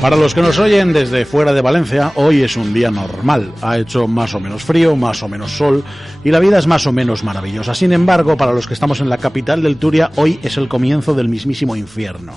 Para los que nos oyen desde fuera de Valencia, hoy es un día normal. Ha hecho más o menos frío, más o menos sol y la vida es más o menos maravillosa. Sin embargo, para los que estamos en la capital del Turia, hoy es el comienzo del mismísimo infierno.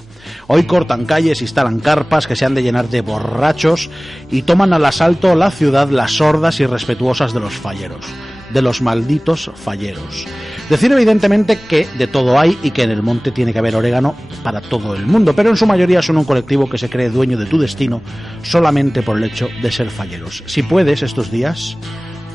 Hoy cortan calles, instalan carpas que se han de llenar de borrachos y toman al asalto la ciudad las sordas y respetuosas de los falleros de los malditos falleros. Decir evidentemente que de todo hay y que en el monte tiene que haber orégano para todo el mundo, pero en su mayoría son un colectivo que se cree dueño de tu destino solamente por el hecho de ser falleros. Si puedes estos días,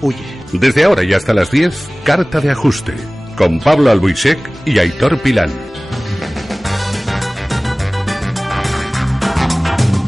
huye. Desde ahora y hasta las 10, Carta de Ajuste, con Pablo Albuisek y Aitor Pilán.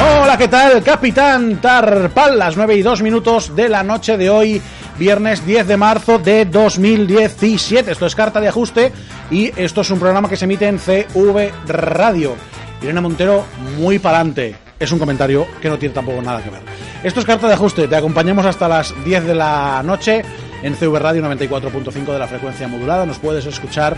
Hola, ¿qué tal? Capitán Tarpal, las 9 y 2 minutos de la noche de hoy viernes 10 de marzo de 2017. Esto es Carta de Ajuste y esto es un programa que se emite en CV Radio. Irene Montero, muy pa'lante. Es un comentario que no tiene tampoco nada que ver. Esto es Carta de Ajuste. Te acompañamos hasta las 10 de la noche en CV Radio 94.5 de la frecuencia modulada. Nos puedes escuchar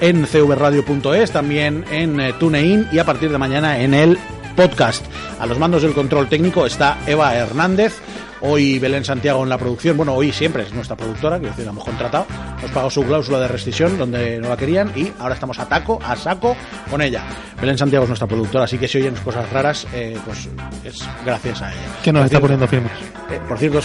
en cvradio.es, también en eh, TuneIn y a partir de mañana en el podcast. A los mandos del control técnico está Eva Hernández. Hoy Belén Santiago en la producción, bueno, hoy siempre es nuestra productora, que decir, la hemos contratado, nos pagó su cláusula de rescisión donde no la querían y ahora estamos a taco, a saco con ella. Belén Santiago es nuestra productora, así que si oyen cosas raras, eh, pues es gracias a ella. Que nos está poniendo firmes. Eh, por cierto, es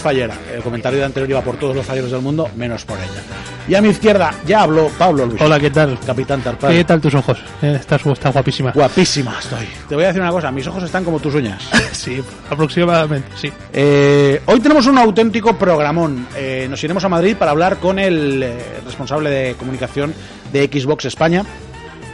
fallera. El comentario de anterior iba por todos los falleros del mundo, menos por ella. Y a mi izquierda ya habló Pablo Luis. Hola, ¿qué tal? Capitán Tarpal. ¿Qué tal tus ojos? Eh, estás, estás guapísima. Guapísima estoy. Te voy a decir una cosa, mis ojos están como tus uñas. sí, aproximadamente, sí. Eh, hoy tenemos un auténtico programón. Eh, nos iremos a Madrid para hablar con el responsable de comunicación de Xbox España,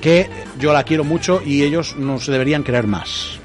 que yo la quiero mucho y ellos nos deberían querer más.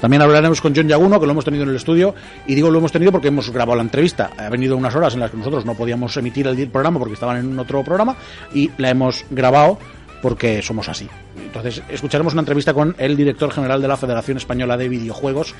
También hablaremos con John Yaguno, que lo hemos tenido en el estudio, y digo lo hemos tenido porque hemos grabado la entrevista. Ha venido unas horas en las que nosotros no podíamos emitir el programa porque estaban en otro programa, y la hemos grabado porque somos así. Entonces, escucharemos una entrevista con el director general de la Federación Española de Videojuegos,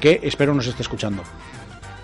que espero nos esté escuchando.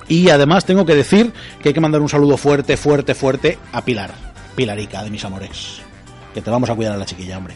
Y además tengo que decir que hay que mandar un saludo fuerte, fuerte, fuerte a Pilar, Pilarica de mis amores. Que te vamos a cuidar a la chiquilla, hombre.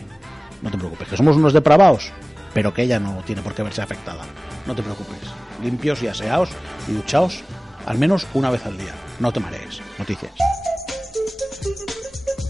No te preocupes, que somos unos depravados, pero que ella no tiene por qué verse afectada. No te preocupes. Limpios y aseados y duchaos al menos una vez al día. No te marees. Noticias.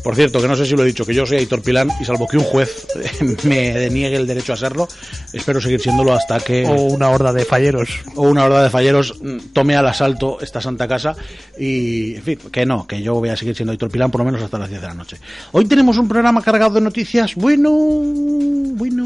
Por cierto, que no sé si lo he dicho, que yo soy Aitor Pilán y salvo que un juez me deniegue el derecho a serlo, espero seguir siéndolo hasta que... O una horda de falleros. O una horda de falleros mm, tome al asalto esta santa casa y, en fin, que no, que yo voy a seguir siendo Aitor Pilán por lo menos hasta las 10 de la noche. Hoy tenemos un programa cargado de noticias, bueno, bueno,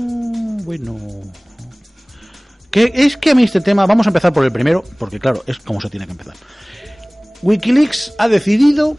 bueno... Que es que a mí este tema, vamos a empezar por el primero, porque claro, es como se tiene que empezar. Wikileaks ha decidido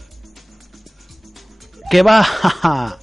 que va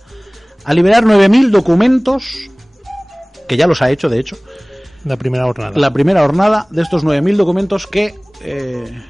a, liberar 9.000 documentos, que ya los ha hecho, de hecho. La primera jornada. La primera jornada de estos 9.000 documentos que eh,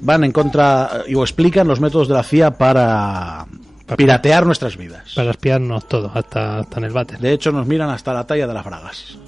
van en contra o explican los métodos de la CIA para piratear nuestras vidas. Para espiarnos todo, hasta, hasta en el váter. De hecho, nos miran hasta la talla de las bragas.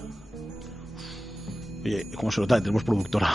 Oye, ¿cómo se nota? Tenemos productora.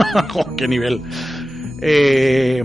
¡Qué nivel! Eh,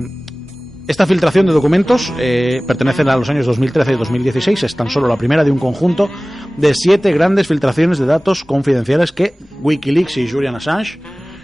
esta filtración de documentos eh, pertenecen a los años 2013 y 2016. Es tan solo la primera de un conjunto de siete grandes filtraciones de datos confidenciales que Wikileaks y Julian Assange,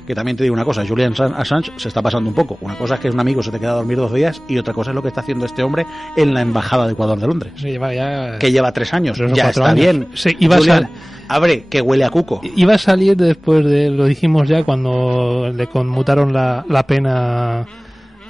que también te digo una cosa, Julian Assange se está pasando un poco. Una cosa es que un amigo se te queda a dormir 12 días y otra cosa es lo que está haciendo este hombre en la Embajada de Ecuador de Londres. Sí, lleva ya... Que lleva tres años. Tres ya está años. bien. Sí, iba a sal- abre, que huele a cuco. Iba a salir después de, lo dijimos ya, cuando le conmutaron la, la pena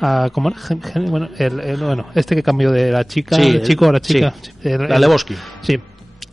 a, ¿cómo era? Gen- Bueno, el, el- bueno, este que cambió de la chica, Sí, el chico a la chica. sí. El- La Lebowski. Sí.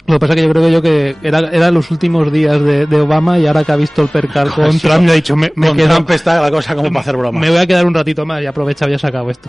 Lo que pasa es que yo creo que yo que era, eran los últimos días de, de Obama y ahora que ha visto el percal con Sí. Trump, le ha dicho, me, me Con quedo- Trump está la cosa como para hacer broma. me voy a quedar un ratito más y aprovecha, ya se acabado esto.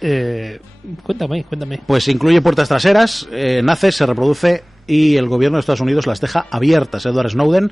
Eh, cuéntame, cuéntame. Pues incluye puertas traseras, eh, nace, se reproduce y el gobierno de Estados Unidos las deja abiertas. Edward Snowden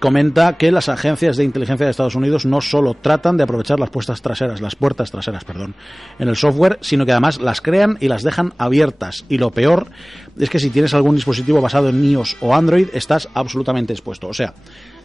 comenta que las agencias de inteligencia de Estados Unidos no solo tratan de aprovechar las puertas traseras, las puertas traseras, perdón, en el software, sino que además las crean y las dejan abiertas. Y lo peor es que si tienes algún dispositivo basado en iOS o Android, estás absolutamente expuesto. O sea,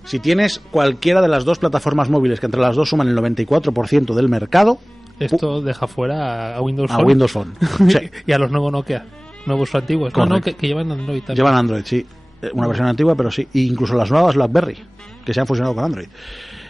si tienes cualquiera de las dos plataformas móviles que entre las dos suman el 94% del mercado, Esto deja fuera a Windows a Phone Windows Phone. Sí. y a los nuevos Nokia, nuevos o antiguos. No, no, que, que llevan Android también. Llevan Android, sí. Eh, Una versión antigua, pero sí. E incluso las nuevas BlackBerry, que se han fusionado con Android.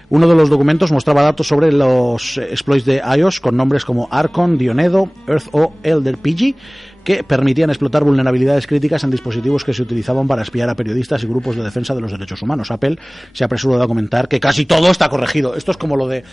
Uno de los documentos mostraba datos sobre los eh, exploits de iOS con nombres como Archon, Dionedo, Earth o Elder PG, que permitían explotar vulnerabilidades críticas en dispositivos que se utilizaban para espiar a periodistas y grupos de defensa de los derechos humanos. Apple se ha apresurado a comentar que casi todo está corregido. Esto es como lo de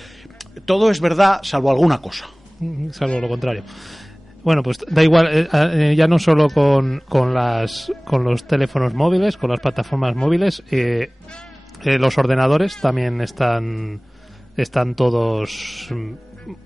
todo es verdad salvo alguna cosa. Salvo lo contrario. Bueno, pues da igual, eh, eh, ya no solo con, con, las, con los teléfonos móviles, con las plataformas móviles, eh, eh, los ordenadores también están, están todos, mm,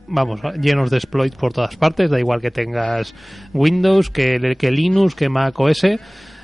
vamos, llenos de exploits por todas partes, da igual que tengas Windows, que, que Linux, que Mac OS,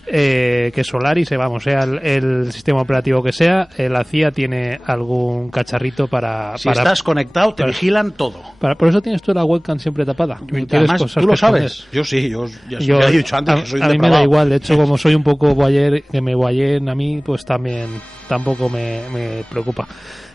eh, que Solaris, eh, vamos, sea el, el sistema operativo que sea, eh, la CIA tiene algún cacharrito para... Si para estás conectado, te para- vigilan todo. para- por eso tienes tú la webcam siempre tapada. Además, tú lo sabes. Yo sí, yo ya, Yo- ya he dicho antes a, que soy a mí me da igual, de hecho, como soy un poco boyer, que me guayen a mí, pues también tampoco me, me preocupa.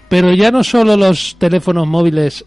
Pero ya no solo los teléfonos móviles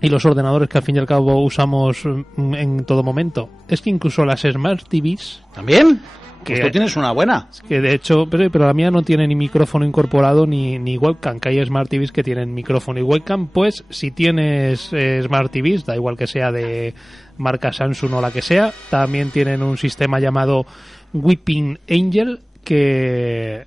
y los ordenadores que al fin y al cabo usamos mm, en todo momento, es que incluso las Smart TVs, ¿También? Pues Que- tú tienes una buena. que de hecho, pero, pero la mía no tiene ni micrófono incorporado ni, ni webcam, que hay Smart TVs que tienen micrófono y webcam, pues si tienes eh, Smart TVs, da igual que sea de marca Samsung o la que sea, también tienen un sistema llamado Whipping Angel que,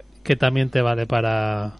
que también te vale para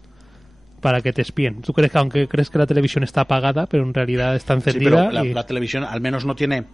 para que te espíen. Tú crees que aunque crees que la televisión está apagada, pero en realidad está Sí, encendida pero la, y- la televisión al menos no tiene,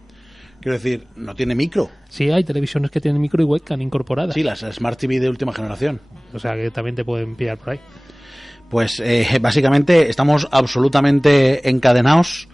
quiero decir, no tiene micro. sí hay televisiones que tienen micro y webcam incorporadas. Sí, las Smart TV de última generación. O sea que también te pueden pillar por ahí. Pues eh, básicamente estamos absolutamente encadenados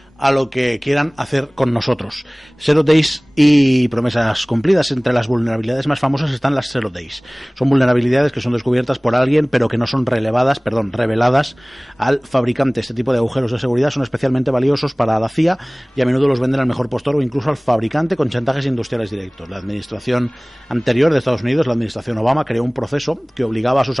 a lo que quieran hacer con nosotros. Zero Days y promesas cumplidas. Entre las vulnerabilidades más famosas están las Zero Days. Son vulnerabilidades que son descubiertas por alguien, pero que no son relevadas, perdón, reveladas al fabricante. Este tipo de agujeros de seguridad son especialmente valiosos para la CIA y a menudo los venden al mejor postor o incluso al fabricante con chantajes industriales directos. La administración anterior de Estados Unidos, la administración Obama, creó un proceso que obligaba a sus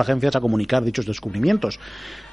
agencias a comunicar dichos descubrimientos,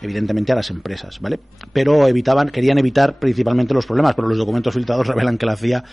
evidentemente a las empresas, ¿vale? Pero evitaban, querían evitar principalmente los problemas, pero los documentos filtrados revelan que la CIA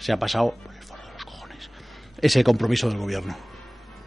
se ha pasado por el foro de los cojones ese compromiso del gobierno.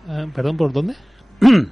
Ah, ¿Perdón, por dónde?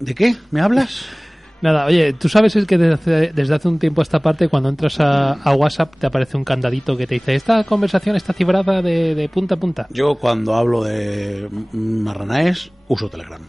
¿De qué? ¿Me hablas? Nada, oye, tú sabes es que desde hace, desde hace un tiempo a esta parte, cuando entras a, a WhatsApp, te aparece un candadito que te dice: Esta conversación está cifrada de, de punta a punta. Yo cuando hablo de marranaes uso Telegram.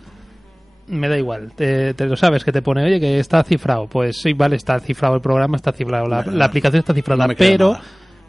Me da igual, te, te lo sabes que te pone, oye, que está cifrado. Pues sí, vale, está cifrado el programa, está cifrado, la, Bueno, la aplicación está cifrada, no pero. nada.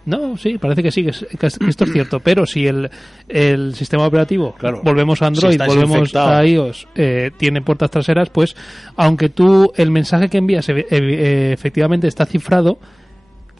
No, sí, parece que sí, que, es- que es- esto es cierto. Pero si el, el sistema operativo, Claro. volvemos a Android, volvemos a iOS, eh, tiene puertas traseras, pues aunque tú el mensaje que envías eh, efectivamente está cifrado,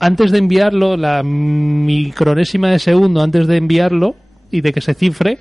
antes de enviarlo, la micronésima de segundo antes de enviarlo y de que se cifre,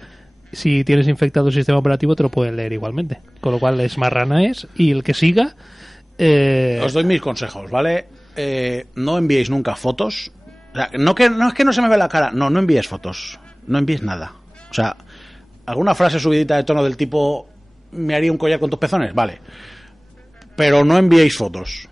si tienes infectado el sistema operativo te lo pueden leer igualmente. Con lo cual es marranaes y el que siga... eh, Os doy mis consejos, ¿vale? Eh, no enviéis nunca fotos. No, que, no es que no se me ve la cara. No, no envíes fotos. No envíes nada. O sea, alguna frase subidita de tono del tipo me haría un collar con tus pezones, vale. Pero no enviéis fotos.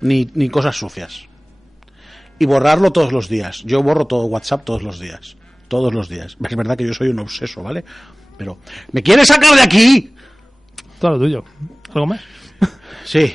Ni, ni cosas sucias. Y borrarlo todos los días. Yo borro todo WhatsApp todos los días. Todos los días. Es verdad que yo soy un obseso, ¿vale? Pero, ¿me quieres sacar de aquí? todo lo tuyo. ¿Algo más? Sí.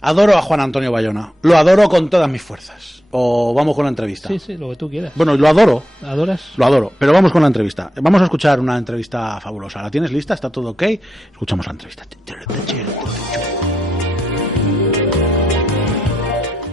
Adoro a Juan Antonio Bayona. Lo adoro con todas mis fuerzas. O vamos con la entrevista. Sí, sí, lo que tú quieras. Bueno, lo adoro. ¿Adoras? Lo adoro. Pero vamos con la entrevista. Vamos a escuchar una entrevista fabulosa. ¿La tienes lista? ¿Está todo ok? Escuchamos la entrevista.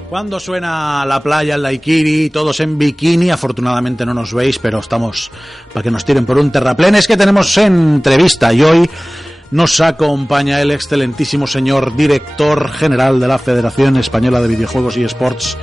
Cuando suena la playa, el daiquiri, todos en bikini, afortunadamente no nos veis, pero estamos para que nos tiren por un terraplén. Es que tenemos entrevista y hoy nos acompaña el excelentísimo señor director general de la Federación Española de Videojuegos y Sports,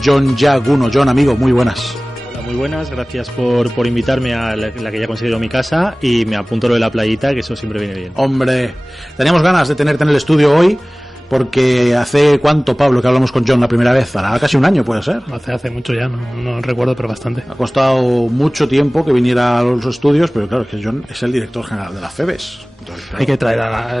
John Yaguno. John, amigo, muy buenas. Hola, muy buenas, gracias por, por invitarme a la, la que ya conseguido mi casa y me apunto lo de la playita, que eso siempre viene bien. Hombre, teníamos ganas de tenerte en el estudio hoy porque hace cuánto, Pablo, que hablamos con John la primera vez, hará casi un año, puede ser. Hace, hace mucho ya, no, no recuerdo, pero bastante. Ha costado mucho tiempo que viniera a los estudios, pero claro, es que John es el director general de la FEBES. Entonces, claro, Hay que traer a la,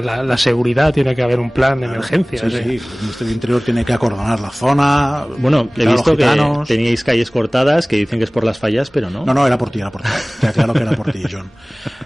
la- la seguridad, tiene que haber un plan de emergencia. Sí, sí, el Ministerio del Interior tiene que acordonar la zona. Bueno, he visto que teníais calles cortadas que dicen que es por las fallas, pero no. No, no, era por ti, era por ti. Te aclaro que era por ti, John.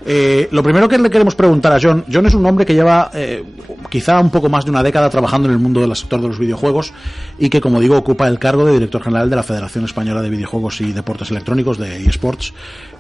Eh, lo primero que le queremos preguntar a John, John es un hombre que lleva eh, quizá un poco más de una década trabajando en el mundo del sector de los videojuegos y que, como digo, ocupa el cargo de director general de la Federación Española de Videojuegos y Deportes Electrónicos de eSports.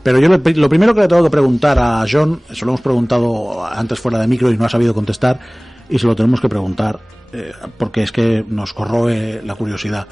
Pero yo lo primero que le tengo que preguntar a John, se lo hemos preguntado antes fuera de micro y no ha sabido contestar, y se lo tenemos que preguntar eh, porque es que nos corroe la curiosidad.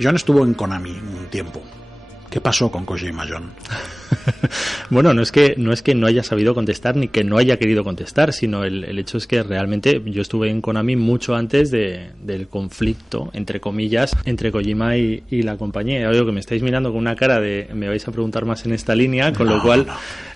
John estuvo en Konami un tiempo. ¿Qué pasó con Kojima, John? Bueno, no es que no es que no haya sabido contestar ni que no haya querido contestar, sino el, el hecho es que realmente yo estuve en Konami mucho antes de- del conflicto, entre comillas, entre Kojima y, y la compañía. Veo que me estáis mirando con una cara de me vais a preguntar más en esta línea, con lo cual...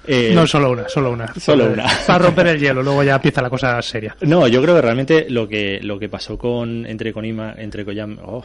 eh, No, solo una, solo una. Solo una. Para romper el hielo, luego ya empieza la cosa seria. No, yo creo que realmente lo que lo que pasó con entre Konima, entre Koyam, oh,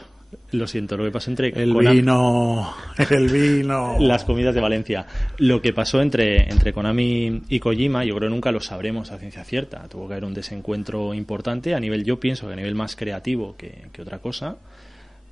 lo siento, lo que pasó entre El Konami- vino, el vino. las comidas de Valencia. Lo que pasó entre, entre Konami y Kojima, yo creo que nunca lo sabremos a ciencia cierta. Tuvo que haber un desencuentro importante a nivel, yo pienso que a nivel más creativo que, que otra cosa,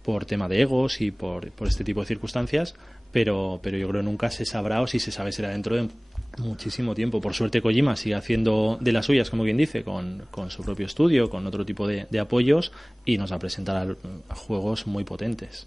por tema de egos y por, por este tipo de circunstancias, pero, pero yo creo que nunca se sabrá o si se sabe será dentro de muchísimo tiempo. Por suerte Kojima sigue haciendo de las suyas, como quien dice, con, con su propio estudio, con otro tipo de, apoyos y nos va a presentar juegos muy potentes.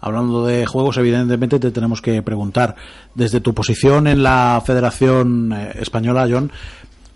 Hablando de juegos, evidentemente te tenemos que preguntar, desde tu posición en la Federación eh, Española, John,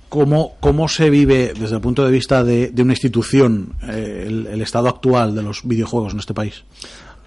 ¿cómo, cómo se vive desde el punto de vista de, de una institución eh, el estado actual de los videojuegos en este país?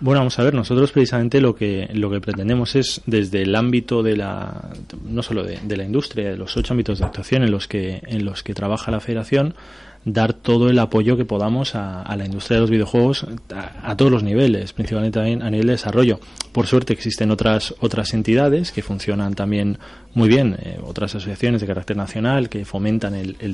Bueno, vamos a ver, nosotros precisamente lo que, lo que pretendemos es desde el ámbito de la, no solo de, la industria, de los ocho ámbitos de actuación en los que, en los que trabaja la federación, dar todo el apoyo que podamos a, a la industria de los videojuegos a, a todos los niveles, principalmente también a nivel de desarrollo. Por suerte existen otras, otras entidades que funcionan también muy bien, eh, otras asociaciones de carácter nacional que fomentan el, el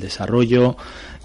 desarrollo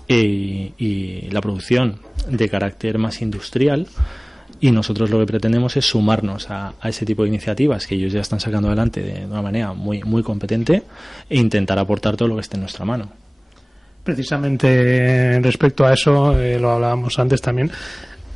eh, y la producción de carácter más industrial y nosotros lo que pretendemos es sumarnos a, a ese tipo de iniciativas que ellos ya están sacando adelante de, una manera muy, muy competente e intentar aportar todo lo que esté en nuestra mano. Precisamente respecto a eso, eh, lo hablábamos antes también,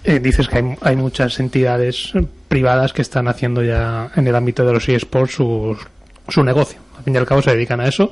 eh, dices que hay, hay muchas entidades privadas que están haciendo ya en el ámbito de los eSports su, su negocio. Al fin y al cabo se dedican a eso.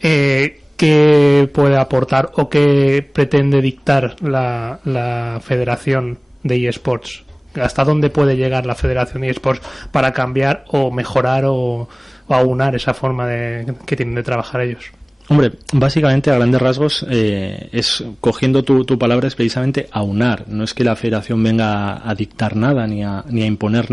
Eh, ¿Qué puede aportar o qué pretende dictar la, la Federación de eSports? ¿Hasta dónde puede llegar la Federación de eSports para cambiar o mejorar o, aunar esa forma de, que tienen de trabajar ellos? Hombre, básicamente a grandes rasgos eh, es cogiendo tu, tu palabra es precisamente aunar. No es que la federación venga a, a dictar nada ni a, ni a imponer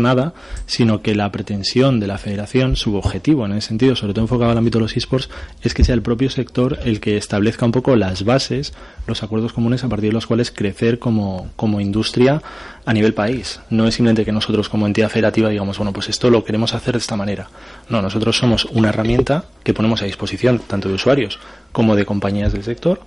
nada, sino que la pretensión de la federación, su objetivo en ese sentido, sobre todo enfocado al ámbito de los esports, es que sea el propio sector el que establezca un poco las bases, los acuerdos comunes a partir de los cuales crecer como, como industria a nivel país. No es simplemente que nosotros como entidad federativa digamos, bueno, pues esto lo queremos hacer de esta manera. No, nosotros somos una herramienta que ponemos a disposición tanto de usuarios como de compañías del sector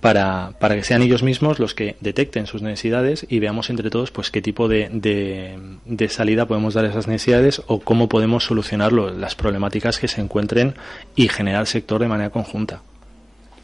para, para que sean ellos mismos los que detecten sus necesidades y veamos entre todos pues qué tipo de, de, de salida podemos dar a esas necesidades o cómo podemos solucionar las problemáticas que se encuentren y generar sector de manera conjunta.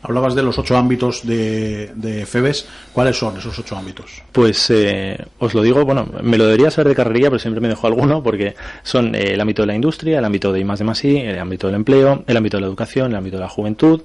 Hablabas de los ocho ámbitos de, de FEBES. ¿Cuáles son esos ocho ámbitos? Pues eh, os lo digo, bueno, me lo debería saber de carrería, pero siempre me dejo alguno porque son eh, el ámbito de la industria, el ámbito de I de el ámbito del empleo, el ámbito de la educación, el ámbito de la juventud,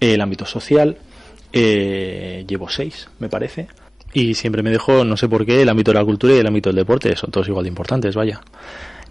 el ámbito social. Eh, llevo seis, me parece. Y siempre me dejo, no sé por qué, el ámbito de la cultura y el ámbito del deporte, son todos igual de importantes, vaya.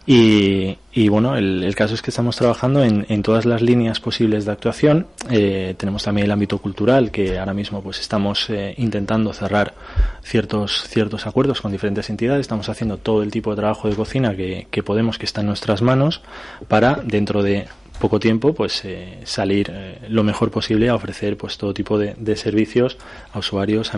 Y, y bueno, el, el caso es que estamos trabajando en, en todas las líneas posibles de actuación. Eh, tenemos también el ámbito cultural, que ahora mismo pues estamos eh, intentando cerrar ciertos, ciertos acuerdos con diferentes entidades. Estamos haciendo todo el tipo de trabajo de cocina que, que podemos, que está en nuestras manos, para dentro de poco tiempo pues eh, salir eh, lo mejor posible a ofrecer pues todo tipo de, de, servicios a usuarios a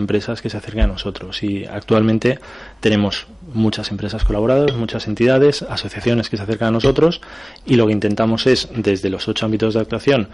empresas que se acerquen a nosotros. Y actualmente tenemos muchas empresas colaboradoras muchas entidades asociaciones que se acercan a nosotros y lo que intentamos es desde los ocho ámbitos de actuación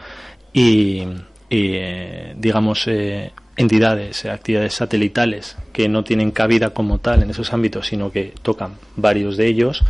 y, y eh, digamos entidades, actividades satelitales que no tienen cabida como tal en esos ámbitos, sino que tocan varios de ellos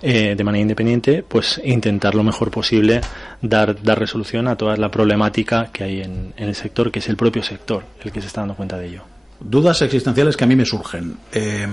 eh, de manera independiente, pues intentar lo mejor posible dar, dar resolución a toda la problemática que hay en, el sector, que es el propio sector el que se está dando cuenta de ello. Dudas existenciales que a mí me surgen. Eh,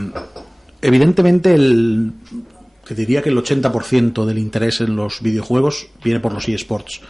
evidentemente, el, diría que el 80% del interés en los videojuegos viene por los eSports.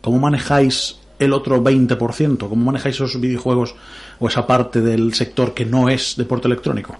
¿Cómo manejáis el otro 20%? ¿Cómo manejáis esos videojuegos o esa parte del sector que no es deporte electrónico?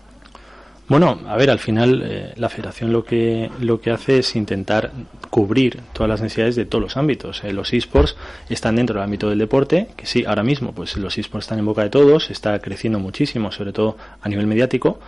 Bueno, a ver, al final eh, la federación lo que, lo que hace es intentar cubrir todas las necesidades de todos los ámbitos. Eh, los esports están dentro del ámbito del deporte, que sí, ahora mismo pues los esports están en boca de todos, está creciendo muchísimo, sobre todo a nivel mediático,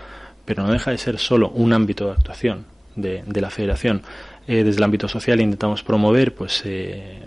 pero no deja de ser solo un ámbito de actuación de, de la federación. Eh, desde el ámbito social intentamos promover pues, eh,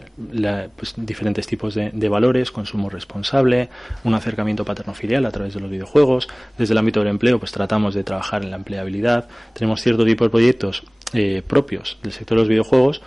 pues diferentes tipos de, valores, consumo responsable, un acercamiento paterno-filial a través de los videojuegos. Desde el ámbito del empleo pues tratamos de trabajar en la empleabilidad. Tenemos cierto tipo de proyectos eh, propios del sector de los videojuegos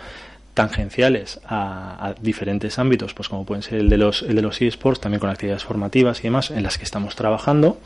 tangenciales a, diferentes ámbitos, pues como pueden ser el de los el de los eSports, también con actividades formativas y demás, en las que estamos trabajando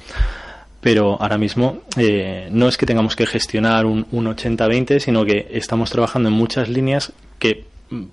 pero ahora mismo eh, no es que tengamos que gestionar un, un 80-20, sino que estamos trabajando en muchas líneas que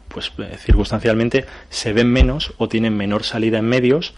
pues eh, circunstancialmente se ven menos o tienen menor salida en medios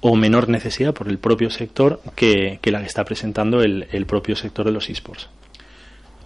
o menor necesidad por el propio sector que, que la que está presentando el, el propio sector de los esports.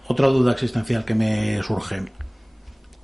Otra duda existencial que me surge.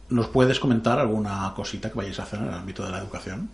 ¿Nos puedes comentar alguna cosita que vayáis a hacer en el ámbito de la educación?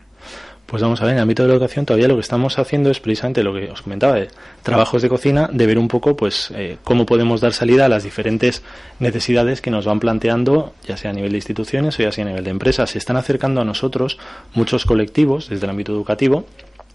Pues vamos a ver, en el ámbito de la educación todavía lo que estamos haciendo es precisamente lo que os comentaba, de trabajos de cocina, de ver un poco pues eh, cómo podemos dar salida a las diferentes necesidades que nos van planteando, ya sea a nivel de instituciones o ya sea a nivel de empresas. Se están acercando a nosotros muchos colectivos desde el ámbito educativo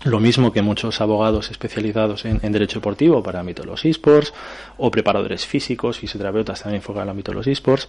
lo mismo que muchos abogados especializados en, derecho deportivo para el ámbito de los esports, o preparadores físicos, fisioterapeutas también enfocados en el ámbito de los esports.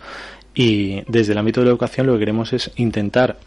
Y desde el ámbito de la educación lo que queremos es intentar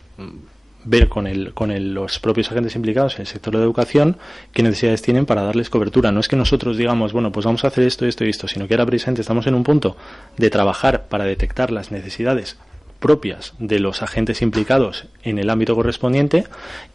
ver con, el, con el, los propios agentes implicados en el sector de la educación qué necesidades tienen para darles cobertura. No es que nosotros digamos, bueno, pues vamos a hacer esto, esto y esto, sino que ahora precisamente estamos en un punto de trabajar para detectar las necesidades propias de los agentes implicados en el ámbito correspondiente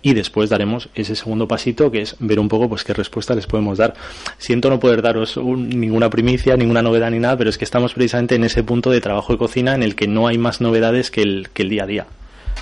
y después daremos ese segundo pasito que es ver un poco pues qué respuesta les podemos dar. Siento no poder daros ninguna primicia, ninguna novedad ni nada, pero es que estamos precisamente en ese punto de trabajo de cocina en el que no hay más novedades que el, que el día a día.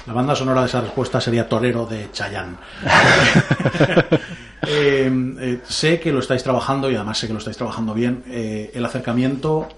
La banda sonora de esa respuesta sería Torero de Chayán. Eh, eh, sé que lo estáis trabajando y además sé que lo estáis trabajando bien. Eh, el acercamiento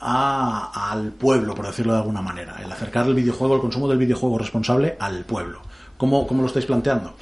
al pueblo, por decirlo de alguna manera. El acercar el videojuego, el consumo del videojuego responsable al pueblo. ¿Cómo, cómo lo estáis planteando?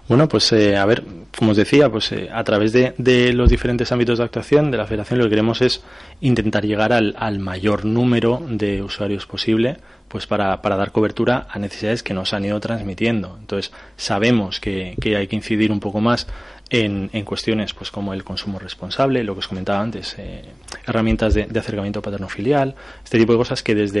Bueno, pues a ver, como os decía, pues a través de, de, los diferentes ámbitos de actuación de la federación lo que queremos es intentar llegar al, al mayor número de usuarios posible pues para, para, dar cobertura a necesidades que nos han ido transmitiendo. Entonces, sabemos que, que hay que incidir un poco más en, en, cuestiones pues como el consumo responsable, lo que os comentaba antes, eh, herramientas de, acercamiento paterno-filial, este tipo de cosas que desde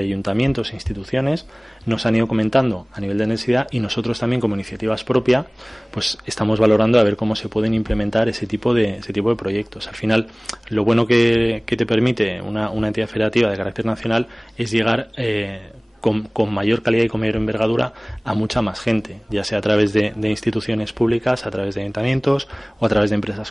ayuntamientos e instituciones nos han ido comentando a nivel de necesidad y nosotros también como iniciativas propia pues estamos valorando a ver cómo se pueden implementar ese tipo de, ese tipo de proyectos. Al final, lo bueno que, que te permite una, una entidad federativa de carácter nacional es llegar eh, con, mayor calidad y con mayor envergadura a mucha más gente, ya sea a través de, instituciones públicas, a través de ayuntamientos o a través de empresas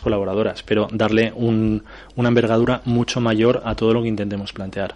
colaboradoras, pero darle una envergadura mucho mayor a todo lo que intentemos plantear.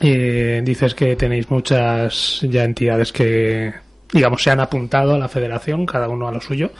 Eh, dices que tenéis muchas ya entidades que, digamos, se han apuntado a la federación, cada uno a lo suyo.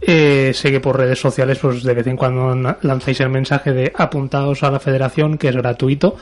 Eh, sé que por redes sociales, pues de vez en cuando lanzáis el mensaje de apuntados a la federación, que es gratuito.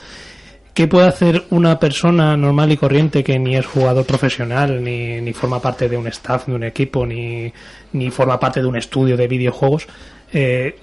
¿Qué puede hacer una persona normal y corriente que ni es jugador profesional, ni, ni forma parte de un staff, de un equipo, ni, ni forma parte de un estudio de videojuegos? Eh,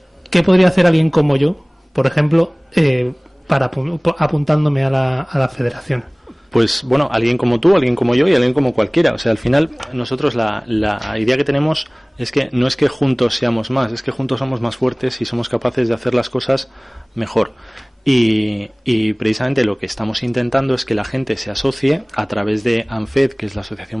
¿Qué podría hacer alguien como yo, por ejemplo, eh, para apuntándome a la, a la federación? Pues bueno, alguien como tú, alguien como yo y alguien como cualquiera. O sea, al final nosotros la, la idea que tenemos es que no es que juntos seamos más, es que juntos somos más fuertes y somos capaces de hacer las cosas mejor. Y, y, precisamente lo que estamos intentando es que la gente se asocie a través de ANFED, que es la asociación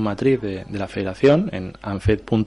matriz de, la federación, en anfed.org.es,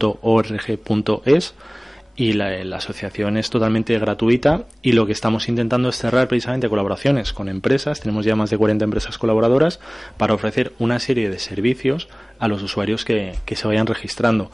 y la, la, asociación es totalmente gratuita y lo que estamos intentando es cerrar precisamente colaboraciones con empresas, tenemos ya más de 40 empresas colaboradoras para ofrecer una serie de servicios a los usuarios que, que se vayan registrando.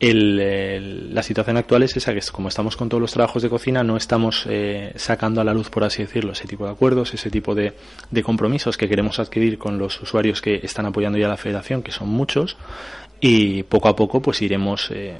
El, la situación actual es esa, que como estamos con todos los trabajos de cocina, no estamos eh, sacando a la luz, por así decirlo, ese tipo de acuerdos, ese tipo de, de compromisos que queremos adquirir con los usuarios que están apoyando ya la federación, que son muchos, y poco a poco pues iremos eh,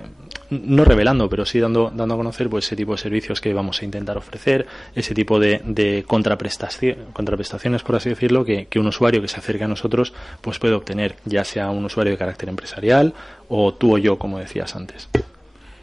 no revelando pero sí dando dando a conocer pues ese tipo de servicios que vamos a intentar ofrecer ese tipo de, de contraprestación, contraprestaciones por así decirlo que, que, un usuario que se acerque a nosotros pues puede obtener ya sea un usuario de carácter empresarial o tú o yo como decías antes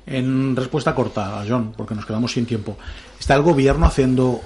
en respuesta corta John porque nos quedamos sin tiempo está el gobierno haciendo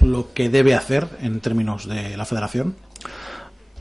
lo que debe hacer en términos de la federación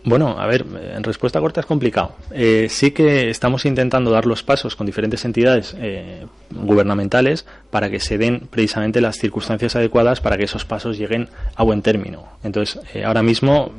bueno, a ver, en respuesta corta es complicado. Eh, sí que estamos intentando dar los pasos con diferentes entidades eh, gubernamentales para que se den precisamente las circunstancias adecuadas para que esos pasos lleguen a buen término. Entonces, eh, ahora mismo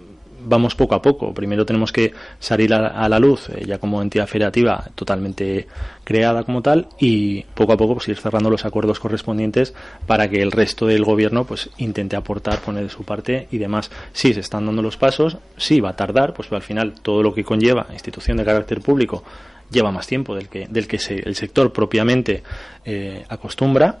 vamos poco a poco. Primero tenemos que salir a, a la luz, eh, ya como entidad federativa totalmente creada como tal, y poco a poco pues ir cerrando los acuerdos correspondientes para que el resto del gobierno pues intente aportar, poner de su parte y demás. Sí, se están dando los pasos, sí va a tardar, pues al final todo lo que conlleva institución de carácter público lleva más tiempo del que, del que se, el sector propiamente eh, acostumbra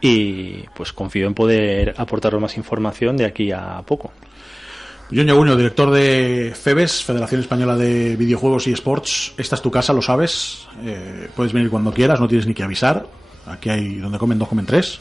y pues confío en poder aportaros más información de aquí a poco. John Yaguño, director de FEBES, Federación Española de Videojuegos y Sports. Esta es tu casa, lo sabes. Eh, puedes venir cuando quieras, no tienes ni que avisar. Aquí hay donde comen dos, comen tres.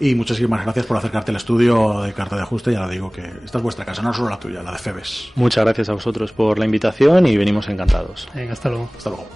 Y muchísimas gracias por acercarte al estudio de Carta de Ajuste. Ya lo digo que esta es vuestra casa, no solo la tuya, la de FEBES. Muchas gracias a vosotros por la invitación y venimos encantados. Venga, hasta luego. Hasta luego.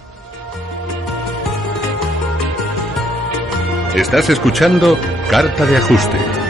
Estás escuchando Carta de Ajuste.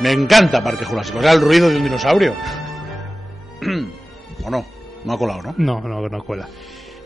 Me encanta Parque Jurásico. Era el ruido de un dinosaurio. ¿O no? No ha colado, ¿no? No, no, no cuela.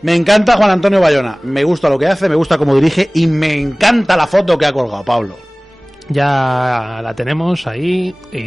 Me encanta Juan Antonio Bayona. Me gusta lo que hace, me gusta cómo dirige y me encanta la foto que ha colgado Pablo. Ya la tenemos ahí. Y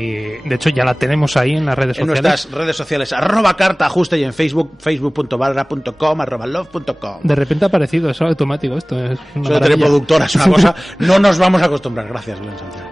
de hecho, ya la tenemos ahí en las redes en sociales. nuestras redes sociales. Arroba carta ajuste y en Facebook, facebook.barra.com, arroba love.com. De repente ha aparecido, es automático esto. Es una Soy maravilla. productora, es una cosa. No nos vamos a acostumbrar. Gracias.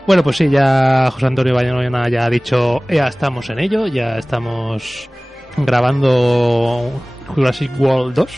Bueno, pues sí, ya José Antonio Bayona ya ha dicho, ya estamos en ello, ya estamos grabando Jurassic World 2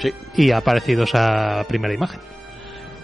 Sí. y ha aparecido esa primera imagen.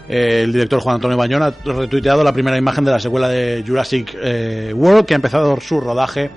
Eh, el director Juan Antonio Bañón ha retuiteado la primera imagen de la secuela de Jurassic eh, World, que ha empezado su rodaje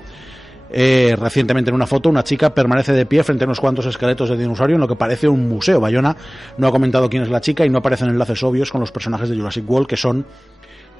eh, recientemente en una foto. Una chica permanece de pie frente a unos cuantos esqueletos de dinosaurio en lo que parece un museo. Bayona no ha comentado quién es la chica y no aparecen enlaces obvios con los personajes de Jurassic World, que son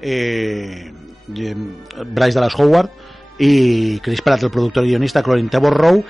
eh, Bryce Dallas Howard y Chris Pratt, el productor y guionista, Clorin Trevorrow,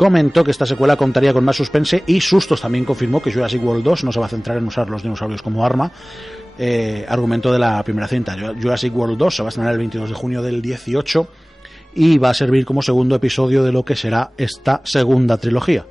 comentó que esta secuela contaría con más suspense y sustos. También confirmó que Jurassic World 2 no se va a centrar en usar los dinosaurios como arma. Eh, argumento de la primera cinta. Jurassic World 2 se va a estrenar el 22 de junio del 18 y va a servir como segundo episodio de lo que será esta segunda trilogía.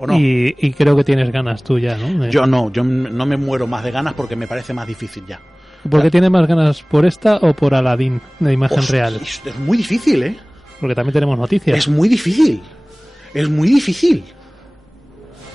¿O no? Y, y creo que tienes ganas tú ya, ¿no? Yo no, yo no me muero más de ganas porque me parece más difícil ya. ¿Por qué tienes más ganas por esta o por Aladdin de imagen Hostia, real? Es muy difícil, ¿eh? Porque también tenemos noticias. Es muy difícil. Es muy difícil.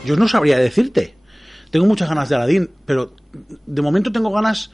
Yo no sabría decirte. Tengo muchas ganas de Aladdin, pero de momento tengo ganas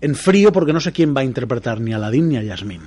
en frío porque no sé quién va a interpretar ni a Aladdin ni a Yasmín.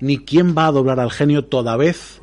Ni quién va a doblar al genio toda vez.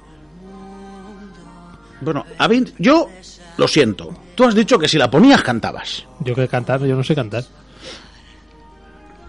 Bueno, a mí, yo lo siento. Tú has dicho que si la ponías cantabas. Yo que cantar, yo no sé cantar.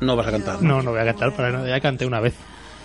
No vas a cantar. No, no voy a cantar, para nada. Ya canté una vez.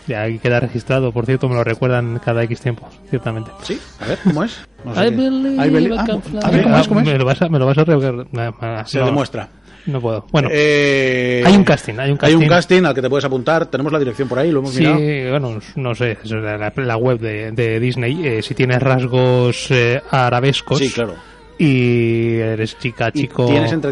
Ya queda registrado, por cierto, me lo recuerdan cada X tiempo, ciertamente. ¿Sí? A ver, ¿cómo es? No sé I qué. believe I believe- I ah, a ver, ¿cómo es? ¿Cómo es? Me lo vas a, me lo vas a recordar. Se demuestra. No puedo. Bueno, Eh, hay un casting, hay un casting. Hay un casting al que te puedes apuntar. Tenemos la dirección por ahí, lo hemos Sí, mirado. bueno, no sé, eso es la, la web de, de Disney. eh, si tienes rasgos eh, arabescos Sí, claro. y eres chica, Y chico, tienes entre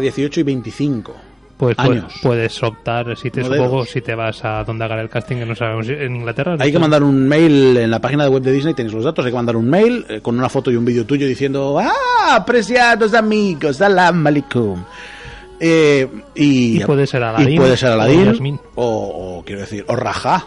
18 y 25. Pues pu- años. puedes optar, si te supongo, si te vas a donde hagan el casting, que no sabemos, en Inglaterra. Hay que mandar un mail en la página de web de Disney, tenéis los datos, hay que mandar un mail eh, con una foto y un vídeo tuyo diciendo ¡Ah, apreciados amigos! ¡Salam alaikum! Eh, y, Y puede ser Aladdin y puede ser o Aladdin o, o, quiero decir, o Raja.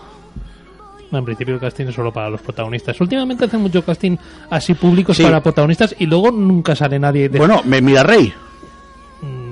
No, en principio el casting es solo para los protagonistas. Últimamente hacen mucho casting así públicos Sí. para protagonistas y luego nunca sale nadie de... Bueno, me mira Rey,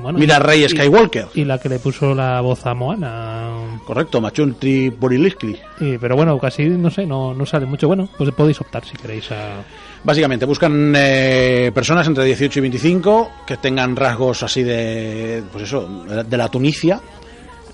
bueno, mira Rey y- Skywalker. Y la que le puso la voz a Moana. Correcto, Machuntri Borilisky. Y- pero bueno, casi, no sé, no, no sale mucho. Bueno, pues podéis optar si queréis a... Básicamente, buscan eh, personas entre 18 y 25 que tengan rasgos así de, pues eso, de la Tunicia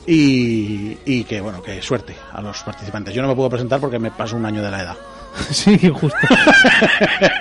y, y que, bueno, que suerte a los participantes. Yo no me puedo presentar porque me paso un año de la edad. Sí, justo.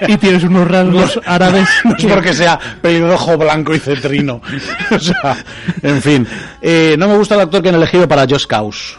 y tienes unos rasgos árabes. No es porque sea pelirrojo, blanco y cetrino. o sea, en fin. Eh, no me gusta el actor que han elegido para Just Cause.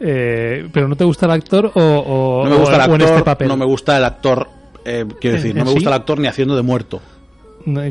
Eh, pero no te gusta el actor o, o- No me gusta el en actor, este papel. no me gusta el actor, eh, quiero ¿En- decir, no en me gusta sí? el actor ni haciendo de muerto.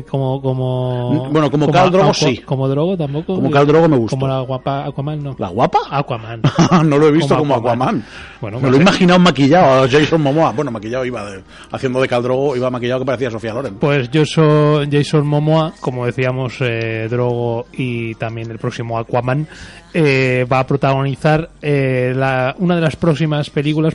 Como, como... Bueno, como Khal Drogo, Aqua- sí. Como Drogo tampoco. Como Khal Drogo me gustó. Como la guapa Aquaman, no. ¿La guapa? Aquaman. no lo he visto como, Como Aquaman. Aquaman. Bueno, me pues lo he imaginado maquillado a Jason Momoa. Bueno, maquillado iba de- haciendo de Caldrogo, iba maquillado que parecía Sofía Loren. Pues yo soy Jason Momoa, como decíamos, eh, Drogo y también el próximo Aquaman, eh, va a protagonizar eh, la- una de las próximas películas,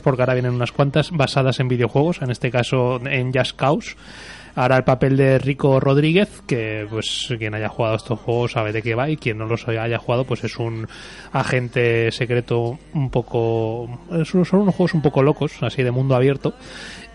porque ahora vienen unas cuantas, basadas en videojuegos, en este caso en Just Cause. Hará el papel de Rico Rodríguez, que pues quien haya jugado estos juegos sabe de qué va y quien no los haya jugado pues es un agente secreto un poco... Son unos juegos un poco locos, así de mundo abierto.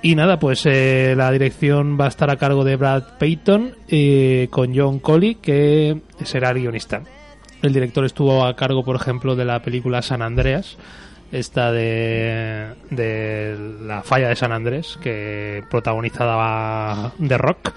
Y nada, pues eh, la dirección va a estar a cargo de Brad Payton eh, con John Colley, que será el guionista. El director estuvo a cargo, por ejemplo, de la película San Andreas, esta de, de la falla de San Andrés, que protagonizaba The Rock.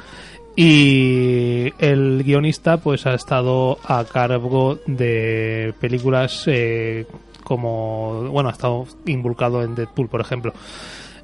Y el guionista pues ha estado a cargo de películas eh, como, bueno, ha estado involucrado en Deadpool, por ejemplo.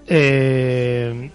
Eh,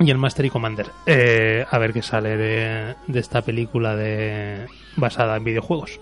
y el Master y Commander. Eh, a ver qué sale de, de esta película de basada en videojuegos.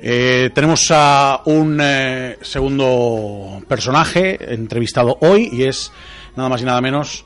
Eh, tenemos a un eh, segundo personaje entrevistado hoy y es nada más y nada menos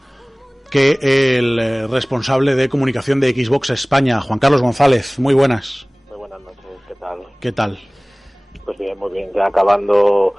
que el eh, responsable de comunicación de Xbox España, Juan Carlos González. Muy buenas. Muy buenas noches, ¿qué tal? ¿Qué tal? Pues bien, muy bien, ya acabando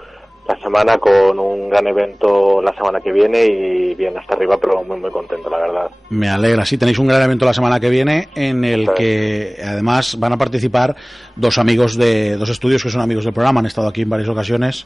la semana con un gran evento la semana que viene y bien hasta arriba, pero muy muy contento, la verdad. Me alegra. Sí, tenéis un gran evento la semana que viene en el Sí. que además van a participar dos amigos de dos estudios que son amigos del programa. Han estado aquí en varias ocasiones,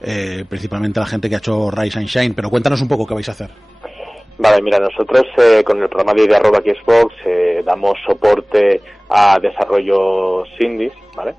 eh, principalmente la gente que ha hecho Rise and Shine. Pero cuéntanos un poco qué vais a hacer. Vale, mira, nosotros eh, con el programa de arroba Xbox eh, damos soporte a desarrollos indies, ¿vale?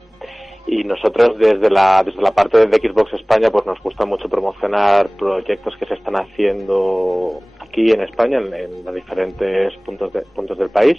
Y nosotros desde la desde la parte de Xbox España pues nos gusta mucho promocionar proyectos que se están haciendo aquí en España en, los diferentes puntos de- puntos del país.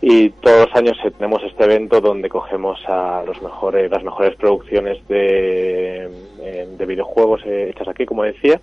Y todos los años tenemos este evento donde cogemos a los mejores las mejores producciones de, eh, de videojuegos eh, hechas aquí como decía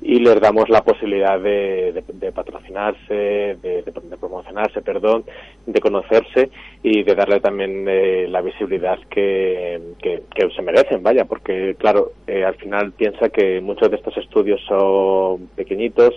y les damos la posibilidad de, de- patrocinarse, de, promocionarse, perdón, de conocerse y de darle también eh, la visibilidad que, que, que se merecen, vaya, porque claro, eh, al final piensa que muchos de estos estudios son pequeñitos,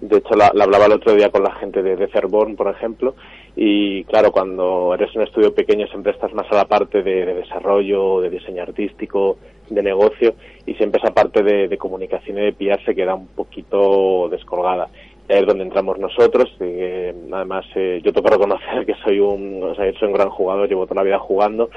de hecho, la, la hablaba el otro día con la gente de, de Fairborn, por ejemplo, y claro, cuando eres un estudio pequeño siempre estás más a la parte de, de desarrollo, de diseño artístico, de negocio, y siempre esa parte de, de comunicación y de PR se queda un poquito descolgada. Es donde entramos nosotros, eh, además eh, yo tengo que reconocer que soy un, o sea, soy un gran jugador, llevo toda la vida jugando,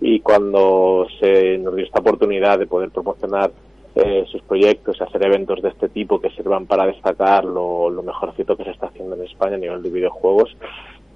y cuando se nos dio esta oportunidad de poder promocionar eh, sus proyectos, hacer eventos de este tipo que sirvan para destacar lo, lo mejorcito que se está haciendo en España a nivel de videojuegos,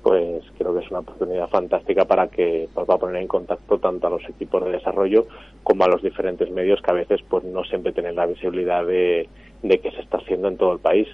pues creo que es una oportunidad fantástica para que pues, para poner en contacto tanto a los equipos de desarrollo como a los diferentes medios que a veces pues no siempre tienen la visibilidad de, de que se está haciendo en todo el país.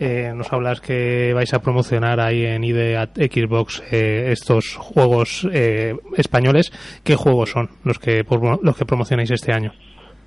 Eh, nos hablas que vais a promocionar ahí en IDE Xbox eh, estos juegos eh, españoles. ¿Qué juegos son los que, los que promocionáis este año?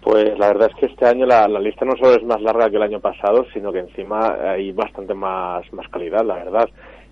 Pues la verdad es que este año la, lista no solo es más larga que el año pasado, sino que encima hay bastante más, más calidad, la verdad.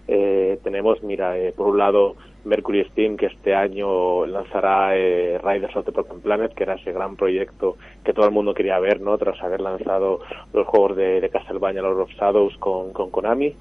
Eh, tenemos, mira, eh, por un lado Mercury Steam, que este año lanzará eh, Riders of the Broken Planet, que era ese gran proyecto que todo el mundo quería ver, ¿no? Tras haber lanzado los juegos de, de Castlevania, Lord of Shadows con, con Konami.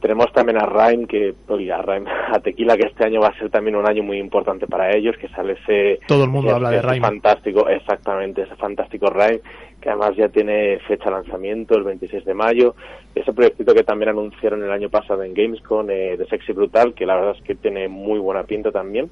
Tenemos también a Rhyme, que, oye, a Rhyme, a Tequila, que este año va a ser también un año muy importante para ellos, que sale ese... Todo el mundo habla de Rhyme. Fantástico, exactamente, ese fantástico Rhyme, que además ya tiene fecha de lanzamiento, el 26 de mayo. Ese proyectito que también anunciaron el año pasado en Gamescom, eh, de Sexy Brutal, que la verdad es que tiene muy buena pinta también.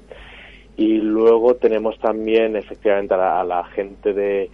Y luego tenemos también, efectivamente, a la, gente de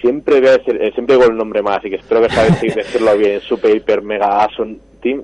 siempre voy a decir, eh, siempre digo el nombre más, así que espero que sabes decirlo bien, Super Hiper Mega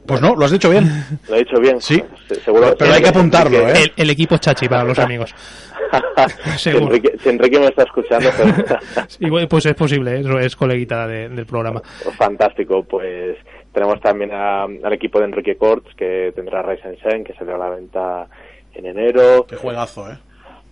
Pues no, lo has dicho bien. Lo he dicho bien. Sí. Seguro, pero hay que apuntarlo, ¿eh? El, equipo Chachi para los amigos. si, Enrique, me está escuchando. pues es posible, eso es coleguita del programa. Fantástico, pues tenemos también al equipo de Enrique Corts que tendrá Rise and que salió a la venta en enero. Qué juegazo, ¿eh?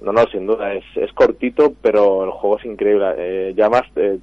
No, no, sin duda, es, es cortito, pero el juego es increíble. Eh, ya más, eh,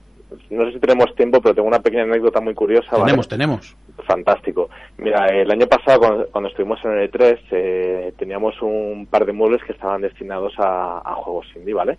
no sé si tenemos tiempo, pero tengo una pequeña anécdota muy curiosa. Tenemos, tenemos. Fantástico. Mira, el año pasado, cuando, estuvimos en el E3, eh, teníamos un par de muebles que estaban destinados a, juegos indie, ¿vale?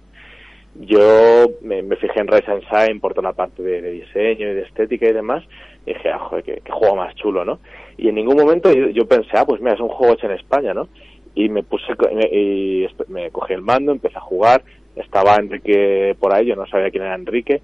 Yo me, fijé en Rise and Shine por toda la parte de, diseño y de estética y demás, y dije, ah, joder, qué, juego más chulo, ¿no? Y en ningún momento yo, pensé, ah, pues mira, es un juego hecho en España, ¿no? Y me puse, y me cogí el mando, empecé a jugar, estaba Enrique por ahí, yo no sabía quién era Enrique,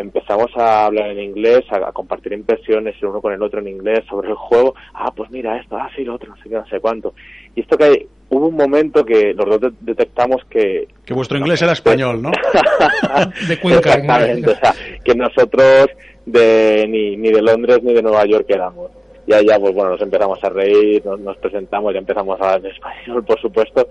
empezamos a hablar en inglés, a, compartir impresiones el uno con el otro en inglés sobre el juego. Ah, pues mira esto, ah, sí, lo otro, no sé qué, no sé cuánto. Y esto que hay, hubo un momento que los dos detectamos que... Que vuestro inglés era español, ¿no? de Cuenca. Exactamente, o sea, que nosotros de, ni, ni de Londres ni de Nueva York éramos. Ya, ya, pues bueno, nos empezamos a reír, nos, presentamos, ya empezamos a hablar en español, por supuesto,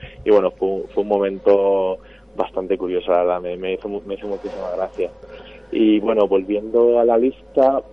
y bueno, fue, fue un momento bastante curioso, la verdad, me, me, hizo, me hizo muchísima gracia. Y bueno, volviendo a la lista,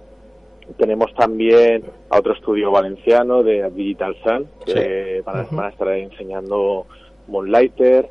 tenemos también a otro estudio valenciano de Digital Sun, que van, a, estar enseñando Moonlighter.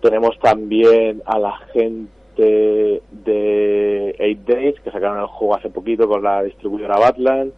Tenemos también a la gente de 8 Days, que sacaron el juego hace poquito con la distribuidora Batland.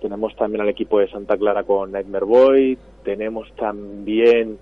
Tenemos también al equipo de Santa Clara con Nightmare Boy. Tenemos también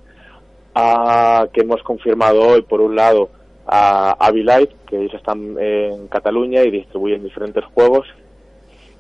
a, que hemos confirmado hoy, por un lado, a Avilight, que ellos están en Cataluña y distribuyen diferentes juegos.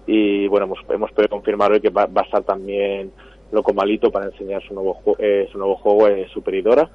Y bueno, hemos, hemos podido confirmar hoy que va, a estar también Loco Malito para enseñar su nuevo, eh, su nuevo juego en Superidora.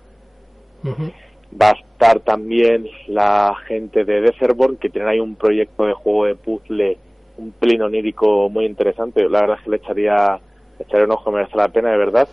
Va a estar también la gente de Deserborn, que tienen ahí un proyecto de juego de puzzle, un pelín onírico muy interesante. La verdad es que le echaría, le echaría un ojo, merece la pena, de verdad.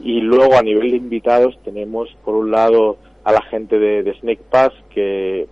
Y luego a nivel de invitados tenemos por un lado a la gente de, Snake Pass que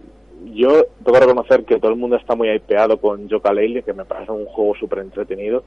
yo tengo que reconocer que todo el mundo está muy hypeado con yooka que me parece un juego súper entretenido,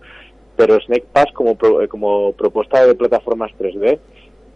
pero Snake Pass como, eh, como propuesta de plataformas 3D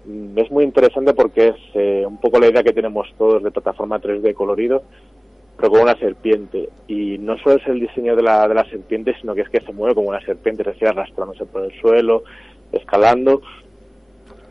mm, es muy interesante porque es eh, un poco la idea que tenemos todos de plataforma 3D colorido, pero con una serpiente. Y no solo es el diseño de la, de la serpiente, sino que es que se mueve como una serpiente, es decir, arrastrándose por el suelo, escalando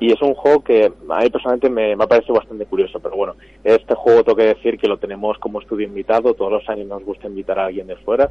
y es un juego que a mí personalmente me, me ha bastante curioso, pero bueno, este juego tengo que decir que lo tenemos como estudio invitado, todos los años nos gusta invitar a alguien de fuera.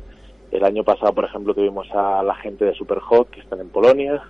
El año pasado, por ejemplo, tuvimos a la gente de Superhot, que están en Polonia,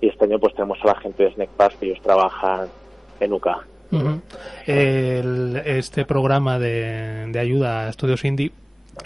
y este año pues tenemos a la gente de Snack Pass, que ellos trabajan en UK. este programa de, de ayuda a estudios indie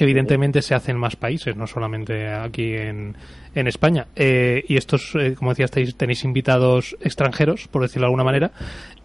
evidentemente se hace en más países, no solamente aquí en, en España. Eh, y estos, eh, como decías, tenéis, invitados extranjeros, por decirlo de alguna manera.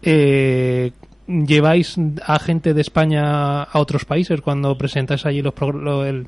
Eh, ¿Lleváis a gente de España a otros países cuando presentáis allí los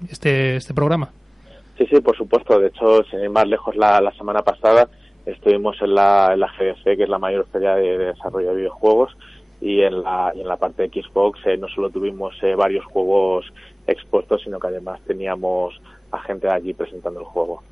este, este programa? Sí, sí, por supuesto. De hecho, sin ir más lejos, la, la semana pasada estuvimos en la, en la GDC, que es la mayor feria de, desarrollo de videojuegos, y en la, en la parte de Xbox no solo tuvimos varios juegos expuestos, sino que además teníamos a gente allí presentando el juego.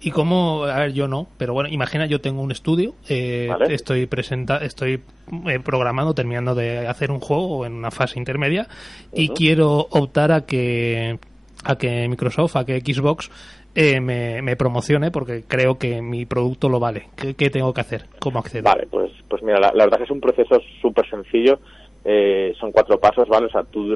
Y cómo, a ver, yo no, pero bueno, imagina, yo tengo un estudio, eh, estoy presenta, estoy eh, programando, terminando de hacer un juego en una fase intermedia y quiero optar a que a que Microsoft, a que Xbox eh, me, me, promocione porque creo que mi producto lo vale. ¿Qué, tengo que hacer? ¿Cómo acceder? Vale, pues, pues mira, la, verdad que es un proceso súper sencillo. Eh, son cuatro pasos, ¿vale? O sea, tú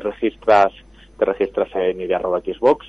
registras, te registras en idea.xbox,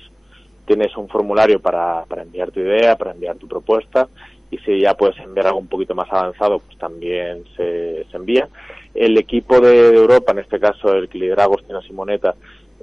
tienes un formulario para, para enviar tu idea, para enviar tu propuesta, y si ya puedes enviar algo un poquito más avanzado, pues también se, se envía. El equipo de, Europa, en este caso el que lidera Agostino Simoneta,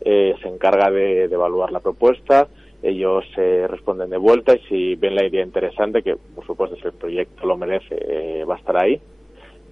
eh, se encarga de evaluar la propuesta, ellos eh, responden de vuelta y si ven la idea interesante, que por supuesto si el proyecto lo merece, eh, va a estar ahí,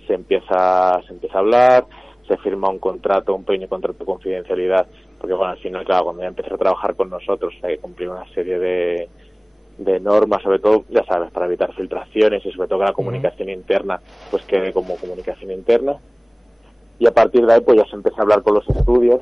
se empieza, se empieza a hablar, se firma un contrato, un pequeño contrato de confidencialidad, porque bueno, al final, claro, cuando ya empieza a trabajar con nosotros hay que cumplir una serie de, de normas, sobre todo, ya sabes, para evitar filtraciones y sobre todo que la comunicación interna pues quede como comunicación interna. Y a partir de ahí pues ya se empieza a hablar con los estudios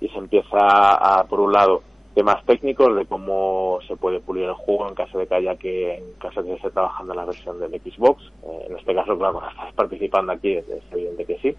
y se empieza a, por un lado, temas técnicos de cómo se puede pulir el juego en caso de que haya que, en caso de que esté trabajando en la versión del Xbox. Eh, en este caso, claro, cuando estás participando aquí es, evidente que sí.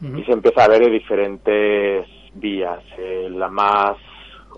Y se empieza a ver diferentes vías. Eh, la más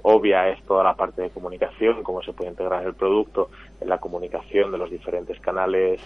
obvia es toda la parte de comunicación, cómo se puede integrar el producto en la comunicación de los diferentes canales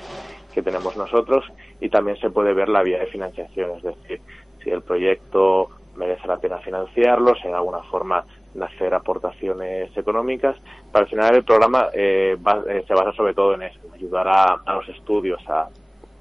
que tenemos nosotros y también se puede ver la vía de financiación, es decir, si el proyecto merece la pena financiarlo, si de alguna forma hacer aportaciones económicas. Para al final el programa eh, eh, se basa sobre todo en eso, ayudar a, los estudios a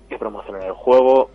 que promocionen el juego,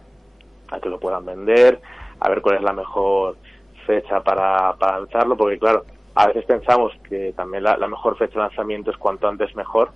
a que lo puedan vender, a ver cuál es la mejor fecha para, para lanzarlo, porque claro, a veces pensamos que también la, mejor fecha de lanzamiento es cuanto antes mejor,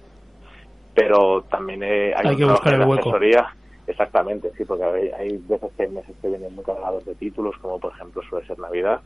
pero también eh, hay, que buscar el hueco. Asesoría. Exactamente, sí, porque hay, hay veces que hay meses que vienen muy cargados de títulos, como por ejemplo suele ser Navidad,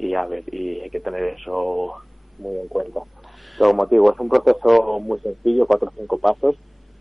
y a ver, y hay que tener eso muy en cuenta. Motivo, es un proceso muy sencillo, cuatro o cinco pasos,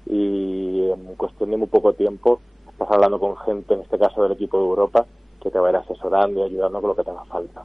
y en cuestión de muy poco tiempo estás hablando con gente, en este caso del equipo de Europa, que te va a ir asesorando y ayudando con lo que te haga falta.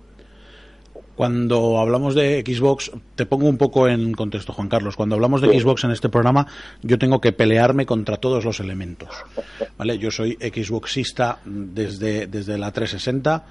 Cuando hablamos de Xbox, te pongo un poco en contexto, Juan Carlos. Cuando hablamos de Xbox en este programa, yo tengo que pelearme contra todos los elementos. ¿Vale? Yo soy Xboxista desde, desde la 360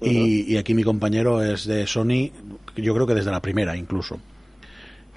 y, aquí mi compañero es de Sony, yo creo que desde la primera incluso.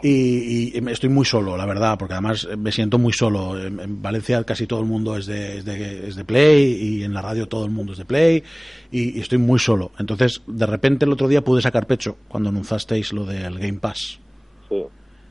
Y, estoy muy solo, la verdad, porque además me siento muy solo. En, Valencia casi todo el mundo es de, es de, Play y en la radio todo el mundo es de Play y, estoy muy solo. Entonces, de repente el otro día pude sacar pecho cuando anunciasteis lo del Game Pass.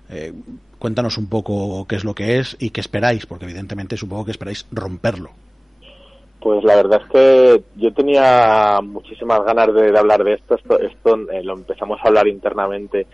Eh, cuéntanos un poco qué es lo que es y qué esperáis, porque evidentemente supongo que esperáis romperlo. Pues la verdad es que yo tenía muchísimas ganas de, hablar de esto. Esto, esto eh, lo empezamos a hablar internamente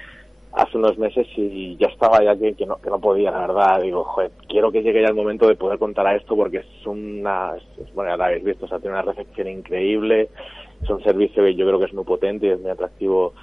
hace unos meses y ya estaba ya que, no, que no podía, la verdad. Digo, joder, quiero que llegue ya el momento de poder contar a esto porque es una, bueno, ya lo habéis visto, o sea, tiene una recepción increíble. Es un servicio que yo creo que es muy potente y es muy atractivo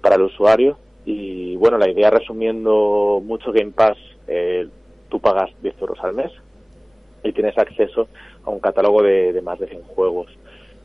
para el usuario. Y bueno, la idea resumiendo mucho Game Pass, eh, tú pagas 10 euros al mes y tienes acceso a un catálogo de, más de 100 juegos.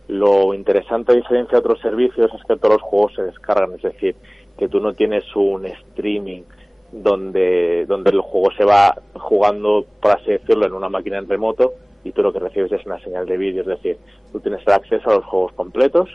Lo interesante a diferencia de otros servicios es que todos los juegos se descargan, es decir, que tú no tienes un streaming donde, donde el juego se va jugando, por así decirlo, en una máquina en remoto y tú lo que recibes es una señal de vídeo, es decir, tú tienes acceso a los juegos completos,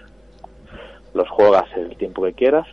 los juegas el tiempo que quieras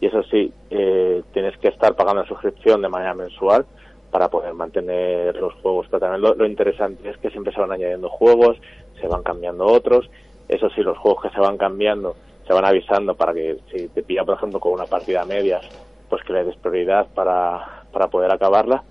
y eso sí, eh, tienes que estar pagando la suscripción de manera mensual para poder mantener los juegos. Pero también lo, interesante es que siempre se van añadiendo juegos, se van cambiando otros. Eso sí, los juegos que se van cambiando se van avisando para que si te pilla, por ejemplo, con una partida a medias, pues que le des prioridad para, para poder acabarla.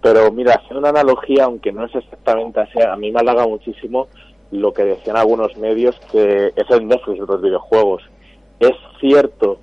Pero mira, haciendo una analogía, aunque no es exactamente así, a mí me halaga muchísimo lo que decían algunos medios, que es el Netflix de los videojuegos. Es cierto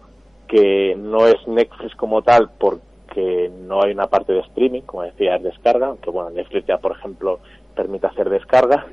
que no es Netflix como tal, porque que no hay una parte de streaming, como decía, es descarga, aunque bueno, Netflix ya, por ejemplo, permite hacer descarga.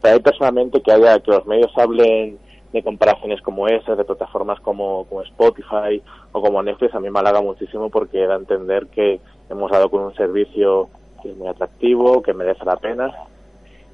Pero hay personalmente que haya que los medios hablen de comparaciones como esas, de plataformas como, como Spotify o como Netflix, a mí me halaga muchísimo porque da a entender que hemos dado con un servicio que es muy atractivo, que merece la pena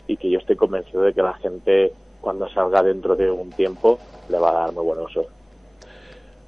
y que yo estoy convencido de que la gente cuando salga dentro de un tiempo le va a dar muy buen uso.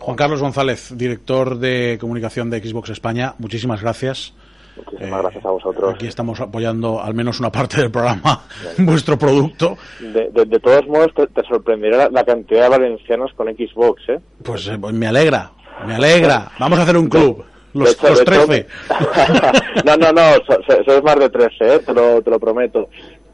Juan Carlos González, director de comunicación de Xbox España, muchísimas gracias. Muchísimas gracias a vosotros. Aquí estamos apoyando al menos una parte del programa, vuestro producto. De, todos modos, te, sorprenderá la, cantidad de valencianos con Xbox, ¿eh? Pues, eh, pues me alegra, me alegra. Vamos a hacer un club. Los, hecho- los de hecho- 13. no, no, no, so- so- sois más de 13, ¿eh? te, lo, te lo prometo.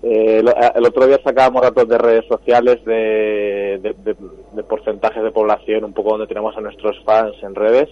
Eh, lo- el otro día sacábamos datos de redes sociales de, de, de- de porcentajes de población, un poco donde tenemos a nuestros fans en redes,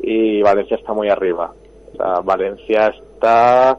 y Valencia está muy arriba. O sea, Valencia está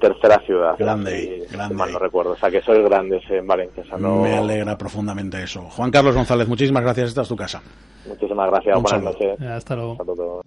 tercera ciudad. Grande, si grande. mal no recuerdo. O sea, que sois grandes en Valencia. O sea, no- Me alegra profundamente eso. Juan Carlos González, muchísimas gracias. Esta es tu casa. Muchísimas gracias. Un Buenas noches. Ya, Hasta luego. Saludos.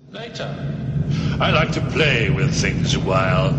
I like to play with things a while.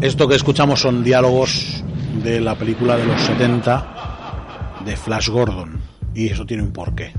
Esto que escuchamos son diálogos de la película de los 70 de Flash Gordon. Y eso tiene un porqué.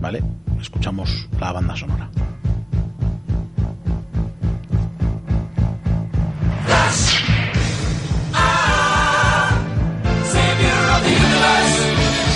¿Vale? Escuchamos la banda sonora.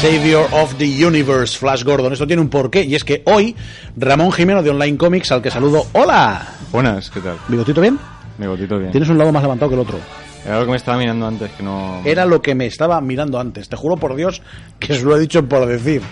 Savior of the Universe, Flash Gordon. Esto tiene un porqué y es que hoy Ramón Jimeno de Online Comics, al que saludo. ¡Hola! Buenas, ¿qué tal? ¿Bigotito bien? Mi gotito bien. Tienes un lado más levantado que el otro. Era lo que me estaba mirando antes, que no... Era lo que me estaba mirando antes. Te juro por Dios que os lo he dicho por decir.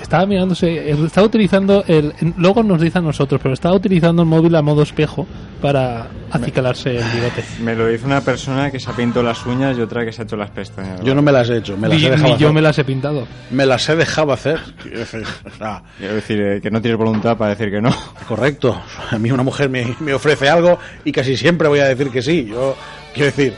Estaba mirándose, estaba utilizando el. Luego nos dice a nosotros, pero estaba utilizando el móvil a modo espejo para acicalarse el bigote. Me lo hizo una persona que se ha pintado las uñas y otra que se ha hecho las pestañas. Yo no me las he hecho, me las Ni, he dejado ni yo me las he pintado. Me las he dejado hacer. Quiero decir, eh, que no tienes voluntad para decir que no. correcto. A mí una mujer me, me ofrece algo y casi siempre voy a decir que sí. Yo quiero decir,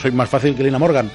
soy más fácil que Lina Morgan.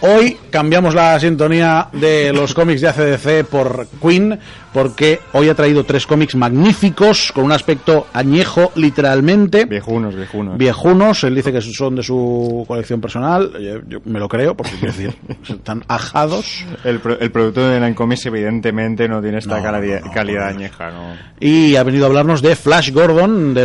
Hoy cambiamos la sintonía de los cómics de ACDC por Queen, porque hoy ha traído tres cómics magníficos, con un aspecto añejo, literalmente. Viejunos, viejunos. Viejunos, él dice que son de su colección personal, yo, yo me lo creo, porque quiero decir, están ajados. El, pro- el producto de la Comics evidentemente no tiene esta No, calidad, no, no, calidad no. añeja, ¿no? Y ha venido a hablarnos de Flash Gordon, de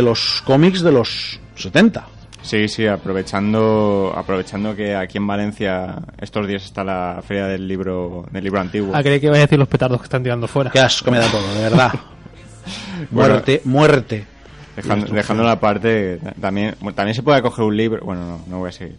los cómics de los 70. Sí, sí, aprovechando aprovechando que aquí en Valencia estos días está la feria del libro del libro antiguo. Ah, creí que iba a decir los petardos que están tirando fuera. Qué asco me da todo, de verdad. Bueno. muerte, muerte. Dejando, dejando la parte, también, también se puede coger un libro. Bueno, no, no voy a seguir.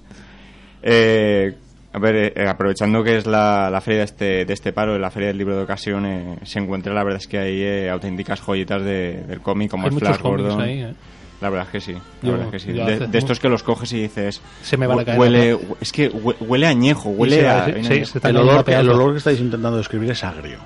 Eh, a ver, eh, aprovechando que es la, la feria de este, de este paro, la feria del libro de ocasión, eh, se encuentra, la verdad es que hay eh, auténticas joyitas de- del cómic, como Hay es muchos Flash Gordon. ahí, ¿eh? La verdad es que sí. La Yo- verdad es que sí. De, hace- de estos que los coges y dices. Se me van a "Hue- caer Huele, es que hue- huele añejo, huele a. sí, a sí, añejo". se está El olor, el olor que estáis intentando describir es agrio.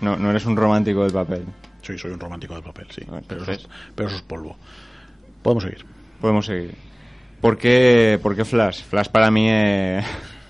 No, no eres un romántico del papel. Sí, soy un romántico del papel, sí. Pero eso, pero eso es polvo. Podemos seguir. Podemos seguir. ¿Por qué, por qué Flash? Flash para mí eh,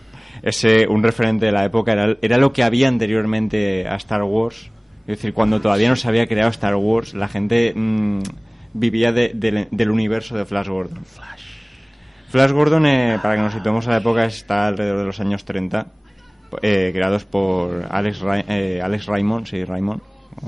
es un referente de la época, era, era lo que había anteriormente a Star Wars. Es decir, cuando todavía no se había creado Star Wars, la gente mm, vivía de- del- universo de Flash Gordon. Flash Gordon, eh, para que nos situemos a la época, está alrededor de los años 30, eh, creados por Alex, Ra- eh, Alex Raymond, sí, Raymond,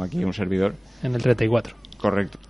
aquí un servidor. En el 34. Correcto.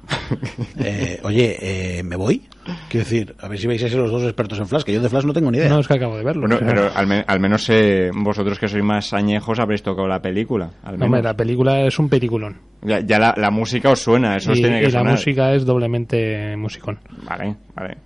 Eh, oye, eh, ¿me voy? Quiero decir, a ver si vais a ser los dos expertos en Flash, que yo de Flash no tengo ni idea. No, es que acabo de verlo. Bueno, o sea, pero al, al menos eh, vosotros que sois más añejos habréis tocado la película. Al no, hombre, menos. la película es un peliculón. Ya, ya la, la música os suena, eso os tiene que y la música es doblemente musicón. Vale, vale.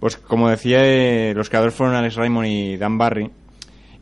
Pues como decía, eh, los creadores fueron Alex Raymond y Dan Barry.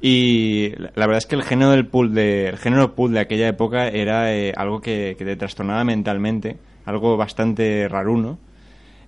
Y la la verdad es que el género del pool de, el género pool de aquella época era eh, algo que, que te trastornaba mentalmente, algo bastante raruno.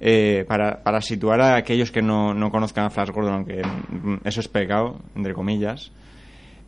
Eh, para, para situar a aquellos que no, no conozcan a Flash Gordon, aunque mm, eso es pecado, entre comillas.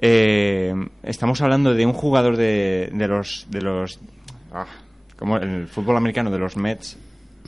Eh, estamos hablando de un jugador de, de los de los ah, como el fútbol americano de los Mets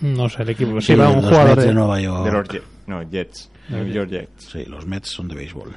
No sé, el equipo. Sí, Sí, va un los jugador Mets de... de Nueva York. de los Je- no Jets New York Jets Sí, los Mets son de béisbol.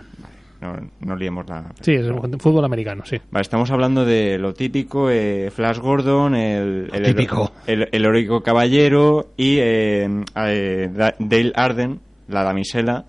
No, no liemos la Sí, es un fútbol americano, sí. Vale, estamos hablando de lo típico, eh, Flash Gordon, el, el, típico. el, el heroico caballero y eh, eh, Da- Dale Arden, la damisela,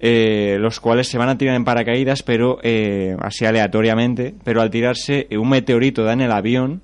eh, los cuales se van a tirar en paracaídas, pero eh, así aleatoriamente, pero al tirarse un meteorito da en el avión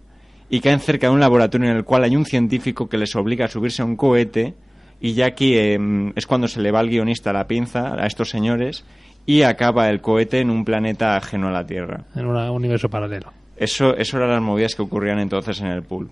y caen cerca de un laboratorio en el cual hay un científico que les obliga a subirse a un cohete y ya aquí eh, es cuando se le va al guionista la pinza a estos señores y acaba el cohete en un planeta ajeno a la Tierra. En un universo paralelo. Eso, eso eran las movidas que ocurrían entonces en el pool.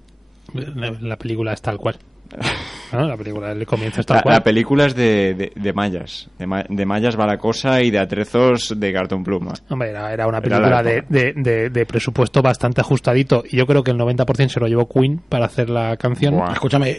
La, la película es tal cual. ¿No? La película, el comienzo es tal La, cual. la película es de, de, de mallas. De, ma- de mallas va la cosa y de atrezos de cartón pluma. Hombre, era, era una Era película la de, época. de, de- de presupuesto bastante ajustadito y yo creo que el 90% se lo llevó Queen para hacer la canción. Buah. Escúchame,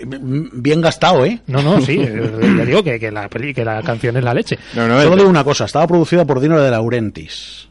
bien gastado, ¿eh? No, no, sí, eh, ya digo que, que, la, peli- que la canción es la leche. No, no, Solo digo una cosa, estaba producida por Dino de Laurentiis.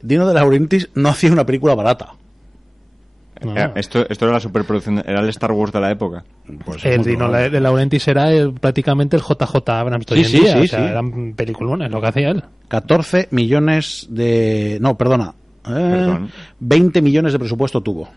Dino de Laurentiis no hacía una película barata. Era- esto, esto era la superproducción, era el Star Wars de la época. Pues es el Dino probable. de Laurentiis era el- prácticamente el JJ Abrams Sí, hoy en sí, día, sí, o sea, sí. eran peliculones lo que hacía él. 14 millones de... No, perdona. Eh, Perdón. 20 millones de presupuesto tuvo.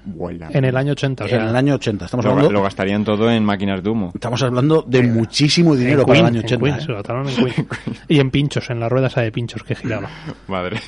En el año 80, o sea, en el año 80. Estamos lo, hablando, lo gastarían todo en máquinas de humo. estamos hablando de muchísimo en dinero para Queen, el año en 80. Queen, ¿eh? se lo gastaron en Queen. y en pinchos, en la rueda esa de pinchos que giraba. Madre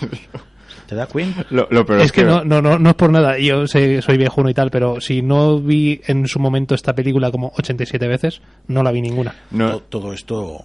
¿Te da Queen? Lo, lo peor es que no, no, no, no es por nada, yo sé, soy viejuno y tal, pero si no vi en su momento esta película como 87 veces, no la vi ninguna. no- To- Todo esto,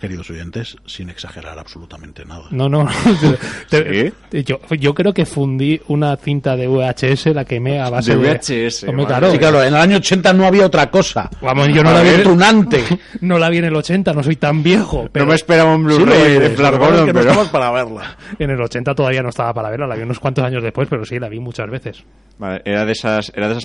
queridos oyentes, sin exagerar absolutamente nada. No, no. Te- yo, yo creo que fundí una cinta de VHS, la quemé a base De de... VHS, Hombre, madre. claro. Sí, claro, en el año 80 no había otra cosa. Vamos, yo no la, Había vi, tunante. no la vi en el 80, no soy tan viejo. Pero no me esperaba un Blu-ray de Flash Gordon, no pero... estamos para verla. En el 80 todavía no estaba para verla, la vi unos cuantos años después, pero sí, la vi muchas veces. Vale, era de esas era de esas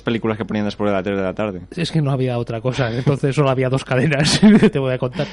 películas que ponían después de las 3 de la tarde. Es que no había otra cosa, entonces solo había dos cadenas, te voy a contar.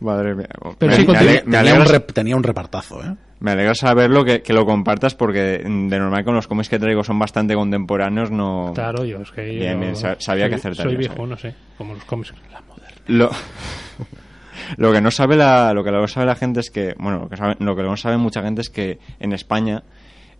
Madre Pero me, sí, me continúa. ale- me Tenía un, alegra, rep- tenía un repartazo, ¿eh? me alegra saberlo que, que lo compartas porque de normal con los cómics que traigo son bastante contemporáneos, no... Claro, yo es que... Bien, yo bien, sa- sabía soy, que acertaría, Soy viejo, sabía. no sé, como los cómics. La moderna. Lo, lo que no sabe la lo que no sabe la gente es que bueno lo que, sabe- lo que no sabe mucha gente es que en España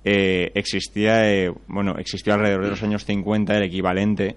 eh, existía eh, bueno existió alrededor de los años 50 el equivalente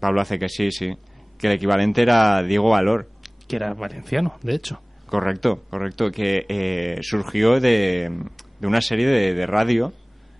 Pablo hace que sí sí que el equivalente era Diego Valor Que era valenciano, de hecho. correcto correcto que eh, surgió de, de una serie de, de radio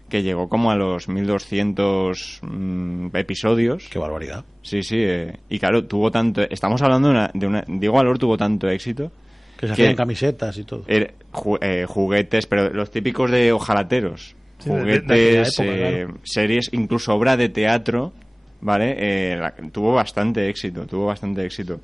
que llegó como a los 1200 mm, episodios Qué barbaridad. Sí, sí, eh, y claro, tuvo tanto. Estamos hablando de una. De una Diego Valor tuvo tanto éxito. Que se que hacían camisetas y todo. ju- eh, juguetes, pero los típicos de ojalateros. Sí, de- de- de aquella Juguetes, época, eh, claro. series, incluso obra de teatro, ¿vale? Eh, la- tuvo bastante éxito, tuvo bastante éxito.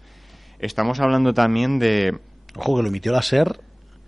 Estamos hablando también de. Ojo, que lo emitió la SER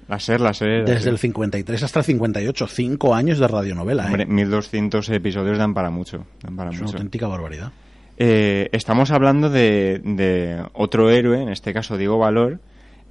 La SER, la SER. desde sí. el 53 hasta el 58. Cinco años de radionovela, ¿eh? Hombre, 1200 episodios dan para mucho. Dan para es una auténtica barbaridad. Eh, estamos hablando de, de otro héroe, en este caso Diego Valor,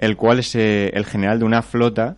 el cual es eh, el general de una flota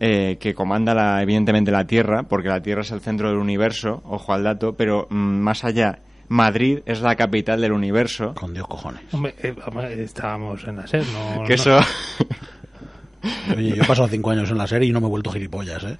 eh, que comanda la, evidentemente la Tierra, porque la Tierra es el centro del universo, ojo al dato, pero mm, más allá, Madrid es la capital del universo. Con Dios cojones. Hombre, eh, estábamos en la SER, no... Que no- eso, Oye, yo he pasado cinco años en la serie y no me he vuelto gilipollas, ¿eh?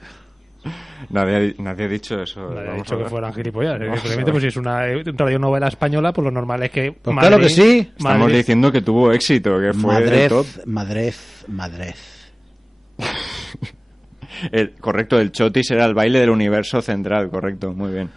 nadie, ha di- nadie ha dicho eso. Nadie ha dicho que fueran gilipollas. Simplemente, pues si es una eh, radionovela española, pues lo normal es que. Pues claro que sí. Estamos Madrid- diciendo que tuvo éxito, que fue Madrez, top. Madrez, Madrez. El- correcto, el chotis era el baile del universo central, correcto, muy bien.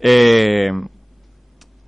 Eh,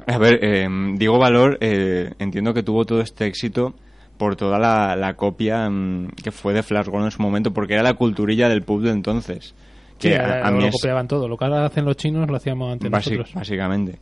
a ver, eh, Diego Valor, eh, entiendo que tuvo todo este éxito por toda la, la copia mm, que fue de Flash Gordon en su momento, porque era la culturilla del pub de entonces. Sí, Que a, a, a mí lo es- copiaban todo. Lo que ahora hacen los chinos lo hacíamos antes basi- nosotros. básicamente.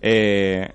Eh,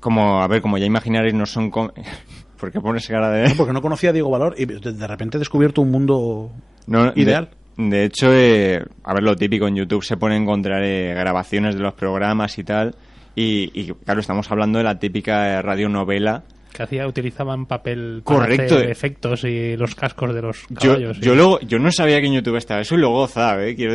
como, a ver, como ya imaginaréis, no son... com- ¿Por qué pones cara de...? Porque no conocía a Diego Valor y de de repente he descubierto un mundo No, de- ideal. De, hecho, eh, a ver, lo típico en YouTube se pone a encontrar eh, grabaciones de los programas y tal. Y, y, claro, estamos hablando de la típica eh, radionovela. Que hacía, utilizaban papel para Correcto. hacer efectos y los cascos de los Yo, caballos. yo, y- luego, yo no sabía que en YouTube estaba eso y lo gozaba, ¿eh? Quiero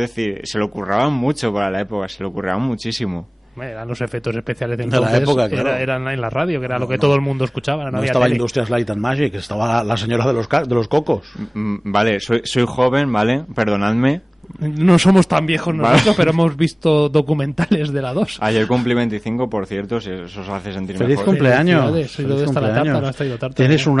decir, se lo curraban mucho para la época, se lo curraban muchísimo. Eran los efectos especiales de De la entonces. época, claro. era- eran en la radio, que era lo que no. todo el mundo escuchaba. No, No estaba tele. Industrias Light and Magic, estaba la señora de los, de los cocos. Mm, Vale, soy, soy joven, ¿vale? Perdonadme. No somos tan viejos Vale. nosotros, pero hemos visto documentales de la 2. Ayer cumplí 25, por cierto, si eso os hace sentir Feliz mejor. cumpleaños. Felicidades. ¿Y Feliz dónde está la tarta? cumpleaños. No has tarta, Tienes ¿no? un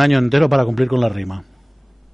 año entero para cumplir con la rima.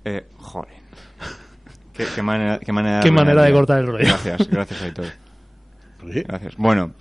Eh, joder. Qué, qué manera, qué manera, Qué manera de cortar el rollo. Gracias, gracias, Aitor. Sí. Gracias. Bueno,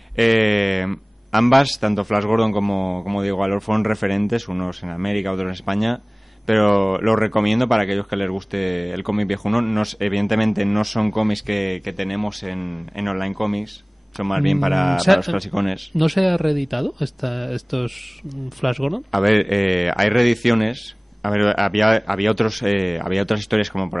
eh, ambas, tanto Flash Gordon como, como Diego Valor, fueron referentes, unos en América, otros en España, pero los recomiendo para aquellos que les guste el cómic viejuno. Nos, evidentemente no son cómics que, que tenemos en, en Online Comics, Son más bien para, Mm, ha- para los clasicones. ¿No se ha reeditado esta, estos mm, Flash Gordon? A ver, eh, hay reediciones. A ver, había, había otros, eh, había otras historias como por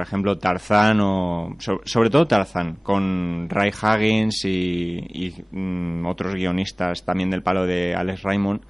ejemplo Tarzán o so- sobre todo Tarzán con Ray Huggins y, mm, otros guionistas también del palo de Alex Raymond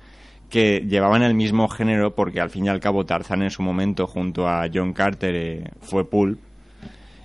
que llevaban el mismo género porque al fin y al cabo Tarzán en su momento junto a John Carter eh, fue pulp.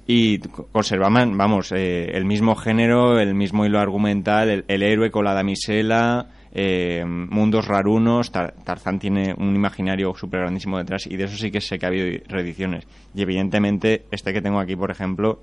Y co- conservaban, vamos, eh, el mismo género, el mismo hilo argumental, el, el héroe con la damisela, eh, mundos rarunos, Tar- Tarzán tiene un imaginario súper grandísimo detrás y de eso sí que sé que ha habido reediciones. Y evidentemente este que tengo aquí, por ejemplo,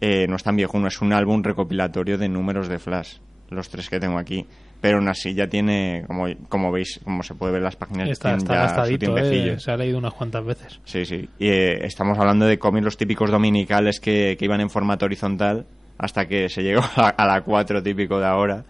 eh, no es tan viejo, no es un álbum recopilatorio de números de Flash, los tres que tengo aquí. Pero aún así ya tiene, como, como veis, como se puede ver en las páginas, Está, está ya gastadito, eh, se ha leído unas cuantas veces. Sí, sí. Y eh, estamos hablando de cómics los típicos dominicales que, que iban en formato horizontal hasta que se llegó a, a la 4 típico de ahora,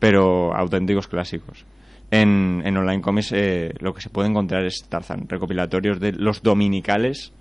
pero auténticos clásicos. En, en Online Comics eh, lo que se puede encontrar es Tarzan, recopilatorios de los dominicales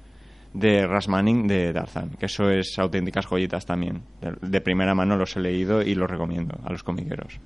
de Ras Manning de Tarzan, que eso es auténticas joyitas también. De, de primera mano los he leído y los recomiendo a los comiqueros.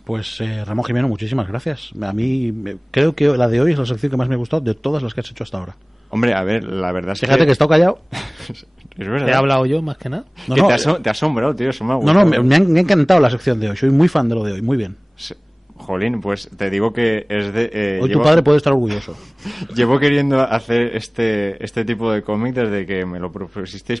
Pues eh, Ramón Jimeno, muchísimas gracias. A mí creo que la de hoy es la sección que más me ha gustado de todas las que has hecho hasta ahora. Hombre, a ver, la verdad es Fíjate que he que... estado callado. es verdad. He hablado yo más que nada. No, Que no, te, eh, aso- te asombrado, tío, eso me ha no, no, me, me ha, me ha encantado la sección de hoy. Soy muy fan de lo de hoy. Muy bien. Sí. Jolín, pues te digo que es de... eh, Hoy llevo, tu padre puede estar orgulloso. llevo queriendo hacer este, este tipo de cómic desde que me lo propusisteis,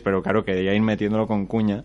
pero claro, quería ir metiéndolo con cuña,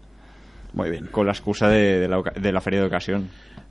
Muy bien. con la excusa de, de la, oca- de la feria de ocasión,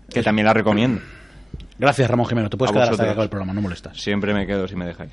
que también la recomiendo. Gracias, Ramón Jimeno. Te puedes A quedar hasta vosotros. que acabe el programa, no molestas. Siempre me quedo si me dejáis.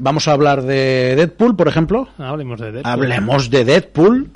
Vamos a hablar de Deadpool, por ejemplo. Hablemos de Deadpool. Hablemos de Deadpool.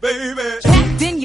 Packed in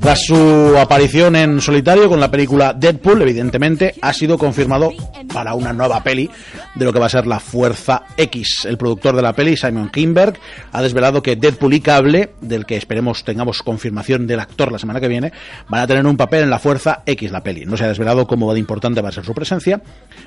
Tras su aparición en solitario con la película Deadpool, evidentemente ha sido confirmado para una nueva peli de lo que va a ser la Fuerza X. El productor de la peli, Simon Kinberg, ha desvelado que Deadpool y Cable, del que esperemos tengamos confirmación del actor la semana que viene, van a tener un papel en la Fuerza X, la peli. No se ha desvelado cómo de importante va a ser su presencia,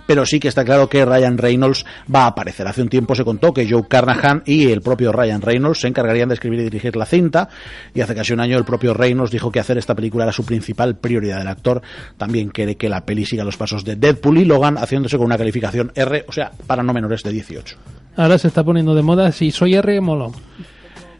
pero sí que está claro que Ryan Reynolds va a aparecer. Hace un tiempo se contó que Joe Carnahan y el propio Ryan Reynolds se encargarían de escribir y dirigir la cinta, y hace casi un año el propio Reynolds dijo que hacer esta película era su principal prioridad. El actor también quiere que la peli siga los pasos de Deadpool y Logan, haciéndose con una calificación R, o sea, para no menores de 18. Ahora se está poniendo de moda. Si soy R, molo.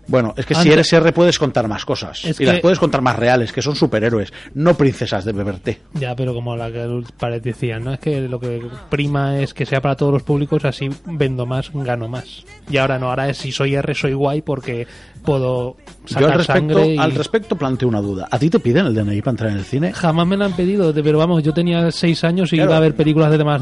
Bueno, es que si eres R puedes contar más cosas. Y las puedes contar más reales, que son superhéroes, no princesas de beber té. Ya, pero como la que Pared decía, ¿no? Es que lo que prima es que sea para todos los públicos, así vendo más, gano más. Y ahora no, ahora es si soy R, soy guay porque puedo Yo sacar al respecto, sangre y... al respecto planteo una duda. ¿A ti te piden el DNI para entrar en el cine? Jamás me lo han pedido, pero vamos, yo tenía 6 años y Claro. iba a ver películas de más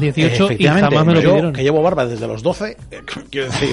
18 y jamás me lo yo, pidieron. que llevo barba desde los 12, eh, quiero decir,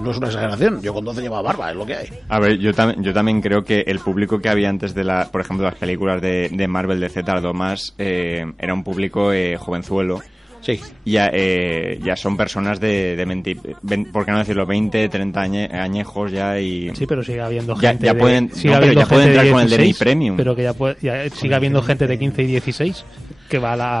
no es una exageración, yo con 12 llevaba barba, es lo que hay. A ver, yo, tam- yo también creo que el público que había antes de, la, por ejemplo, las películas de, de Marvel de Z tardó más, eh, era un público eh, jovenzuelo. Sí. Ya, eh, ya son personas de, de 20, ven- ¿por qué no decirlo? 20, 30 añe- añejos ya y... Sí, pero sigue habiendo Ya- gente ya de, pueden- no, pero ya pueden entrar con el DNI 16, Premium. Pero que ya, puede- ya sigue habiendo gente de 15 y 16 que va a, la-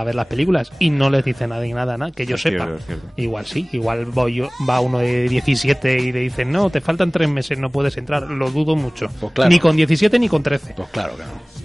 a ver las películas y no les dice nadie nada, nada, que yo Es sepa. cierto, es cierto. Igual sí, igual voy yo- va uno de 17 y le dicen, no, te faltan tres meses, no puedes entrar. Lo dudo mucho. Pues claro. Ni con 17 ni con 13. Pues claro que no.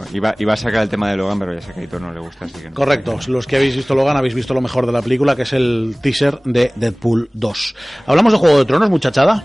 No, iba, iba a sacar el tema de Logan, pero ya sé que a Aitor no le gusta, así que no. Correcto, los que habéis visto Logan habéis visto lo mejor de la película, que es el teaser de Deadpool 2. Hablamos de Juego de Tronos, muchachada.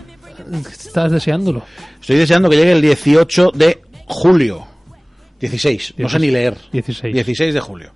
Estás deseándolo. Estoy deseando que llegue el 18 de julio. 16, no sé ni leer. 16. 16 de julio.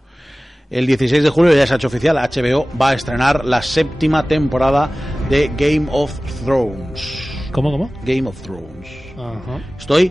El 16 de julio ya se ha hecho oficial, HBO va a estrenar la séptima temporada de Game of Thrones. ¿Cómo, cómo? Game of Thrones. Ajá. Estoy,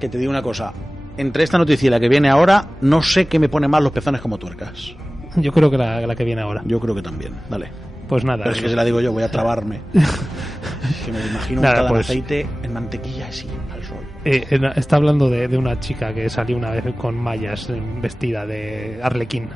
que te digo una cosa, entre esta noticia y la que viene ahora, no sé qué me pone más los pezones como tuercas. Yo creo que la, la que viene ahora. Yo creo que también, dale. Pues nada. Pero es que se la digo yo, voy a trabarme. que me imagino Nada, en pues- aceite, en mantequilla, así, al sol. Eh, está hablando de, de una chica que salió una vez con mallas eh, vestida de arlequín,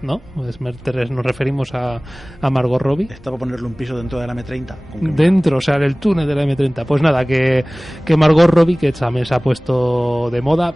¿no? Pues nos referimos a, a Margot Robbie. Está para ponerle un piso dentro de la M30. con que- Dentro, o sea, en el túnel de la M30. Pues nada, que, que Margot Robbie, que también se ha puesto de moda,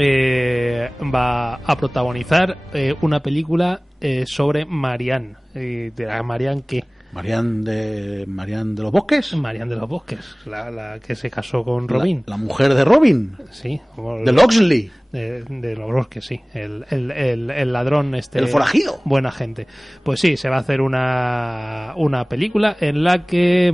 eh, va a protagonizar eh, una película eh, sobre Marianne. Y dirá, ¿Marianne qué? Marian de, Marian de los Bosques. Marian de los Bosques, la, la que se casó con Robin. La, la mujer de Robin. Sí, De Loxley. de, de los bosques, sí. El, el, el, el ladrón este. El forajido. Buena gente. Pues sí, se va a hacer una, una película en la que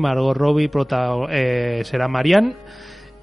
Margot Robbie prota- eh, será Marianne.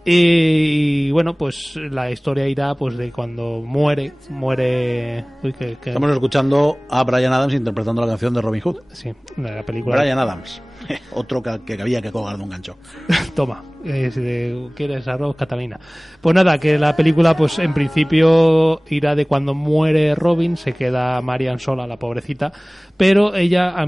Y, bueno, pues la historia irá pues de cuando muere, muere... Uy, que, que- Estamos escuchando a Brian Adams interpretando la canción de Robin Hood. Sí, de la película. Brian Adams. Otro que, que había que colgar de un gancho. Toma, eh, si ¿quieres arroz, Catalina? Pues nada, que la película, pues en principio irá de cuando muere Robin, se queda Marian sola, la pobrecita, pero ella al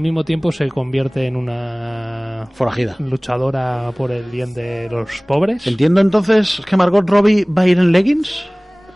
mismo tiempo se convierte en una Forajida. luchadora por el bien de los pobres. Entiendo entonces que Margot Robbie va a ir en leggings.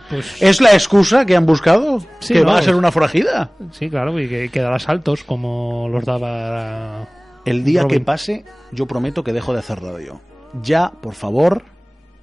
Pues, ¿Es la excusa que han buscado? Sí, ¿Que va a ser una forajida? sí, claro, y que, que dará saltos como los daba El día que pase, yo prometo que dejo de hacer radio. Ya, por favor,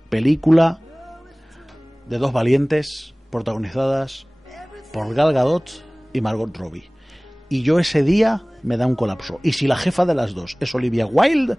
película de dos valientes protagonizadas por Gal Gadot y Margot Robbie. Y yo ese día me da un colapso. Y si la jefa de las dos es Olivia Wilde,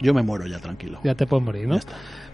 yo me muero ya tranquilo. Ya te puedes morir, ¿no?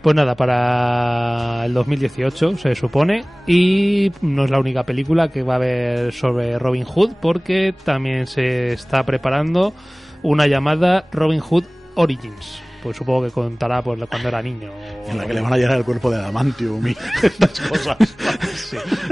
Pues nada, para el 2018 se supone. Y no es la única película que va a haber sobre Robin Hood, porque también se está preparando una llamada Robin Hood Origins. Pues supongo que contará pues, cuando era niño. o- En la que le van a llenar el cuerpo de adamantium y estas cosas.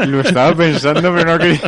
Lo estaba pensando, pero no quería.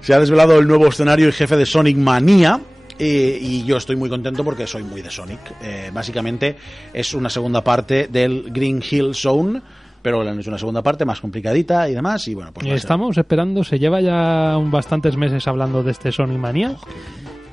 Se ha desvelado el nuevo escenario y jefe de Sonic Manía. eh, y yo estoy muy contento porque soy muy de Sonic. Eh, básicamente es una segunda parte del Green Hill Zone, pero le han hecho una segunda parte más complicadita y demás. Y bueno, pues estamos esperando, se lleva ya un bastantes meses hablando de este Sonic Mania,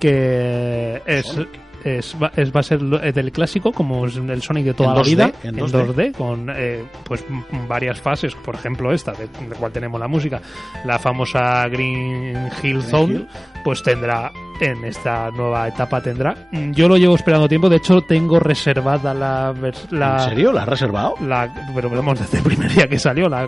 que es, es, va, es- va a ser eh, del clásico, como es el Sonic de toda la 2D, vida, en en 2D. 2D, con eh, pues varias fases, por ejemplo esta, de, de cual tenemos la música, la famosa Green Hill Zone, Hill. pues tendrá en esta nueva etapa tendrá. Yo lo llevo esperando tiempo, de hecho tengo reservada la... la ¿En serio? ¿La has reservado? la, pero vamos, desde el primer día que salió, la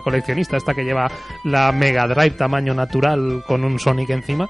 coleccionista esta que lleva la Mega Drive tamaño natural con un Sonic encima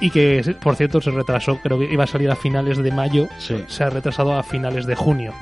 y que, por cierto, se retrasó, creo que iba a salir a finales de mayo, Sí. se ha retrasado a finales de junio.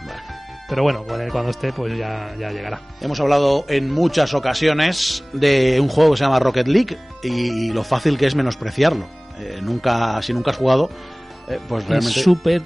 Pero bueno, cuando esté, pues ya, ya llegará. Hemos hablado en muchas ocasiones de un juego que se llama Rocket League y, lo fácil que es menospreciarlo. Eh, nunca, si nunca has jugado, eh, pues Es realmente súper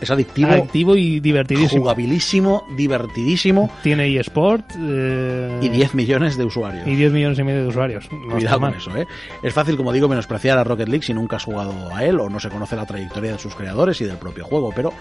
es adictivo, activo y divertidísimo. jugabilísimo, divertidísimo Tiene eSport eh, y 10 millones de usuarios. y 10 millones y medio de usuarios. No Cuidado con eso, ¿eh? Es fácil, como digo, menospreciar a Rocket League si nunca has jugado a él o no se conoce la trayectoria de sus creadores y del propio juego, pero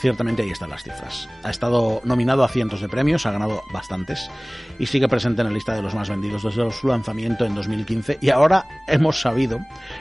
ciertamente ahí están las cifras. Ha estado nominado a cientos de premios, ha ganado bastantes y sigue presente en la lista de los más vendidos desde su lanzamiento en 2015 y ahora hemos sabido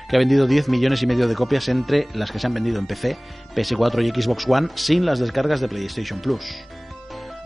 que ha vendido 10 millones y medio de copias entre las que se han vendido en PC, PS4 y Xbox One sin las descargas de PlayStation Plus.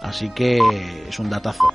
Así que es un datazo.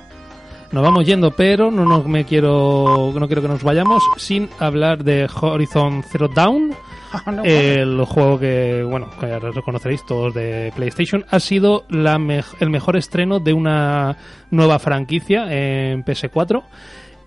Nos vamos yendo, pero no, no me quiero no quiero que nos vayamos sin hablar de Horizon Zero Dawn. el juego que, bueno, que ya lo conoceréis todos de PlayStation, ha sido la mej- el mejor estreno de una nueva franquicia en PS4.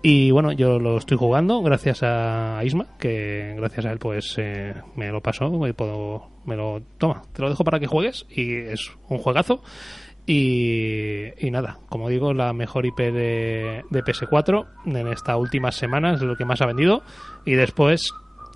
Y bueno, yo lo estoy jugando gracias a Isma, que gracias a él pues eh, me lo pasó, me, puedo, me lo toma, te lo dejo para que juegues y es un juegazo. Y, y nada, como digo, la mejor IP de, de PS4 en esta última semana es lo que más ha vendido. Y después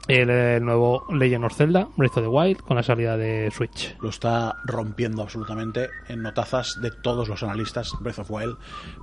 el, el nuevo Legend of Zelda, Breath of the Wild, con la salida de Switch. lo está rompiendo absolutamente en notazas de todos los analistas Breath of Wild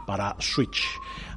para Switch.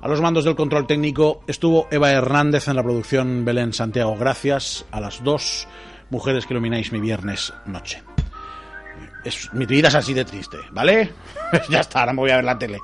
A los mandos del control técnico estuvo Eva Hernández en la producción Belén Santiago. Gracias a las dos mujeres que ilumináis mi viernes noche. Es, mi vida es así de triste, ¿vale? ya está, ahora me voy a ver la tele.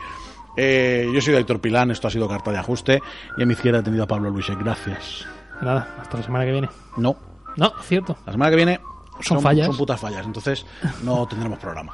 Eh, yo soy Héctor Pilán, esto ha sido Carta de Ajuste y a mi izquierda he tenido a Pablo Luis. Gracias. Nada, hasta la semana que viene. No, No, cierto. la semana que viene Son fallas. Son putas fallas, entonces no tendremos programa.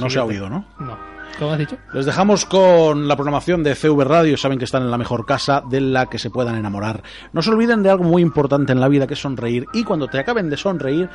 No se ha oído, ¿no? No. ¿Cómo has dicho? Les dejamos con la programación de CV Radio. Saben que están en la mejor casa de la que se puedan enamorar. No se olviden de algo muy importante en la vida, que es sonreír. Y cuando te acaben de sonreír,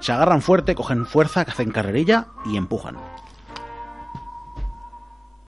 se agarran fuerte, cogen fuerza, que hacen carrerilla y empujan.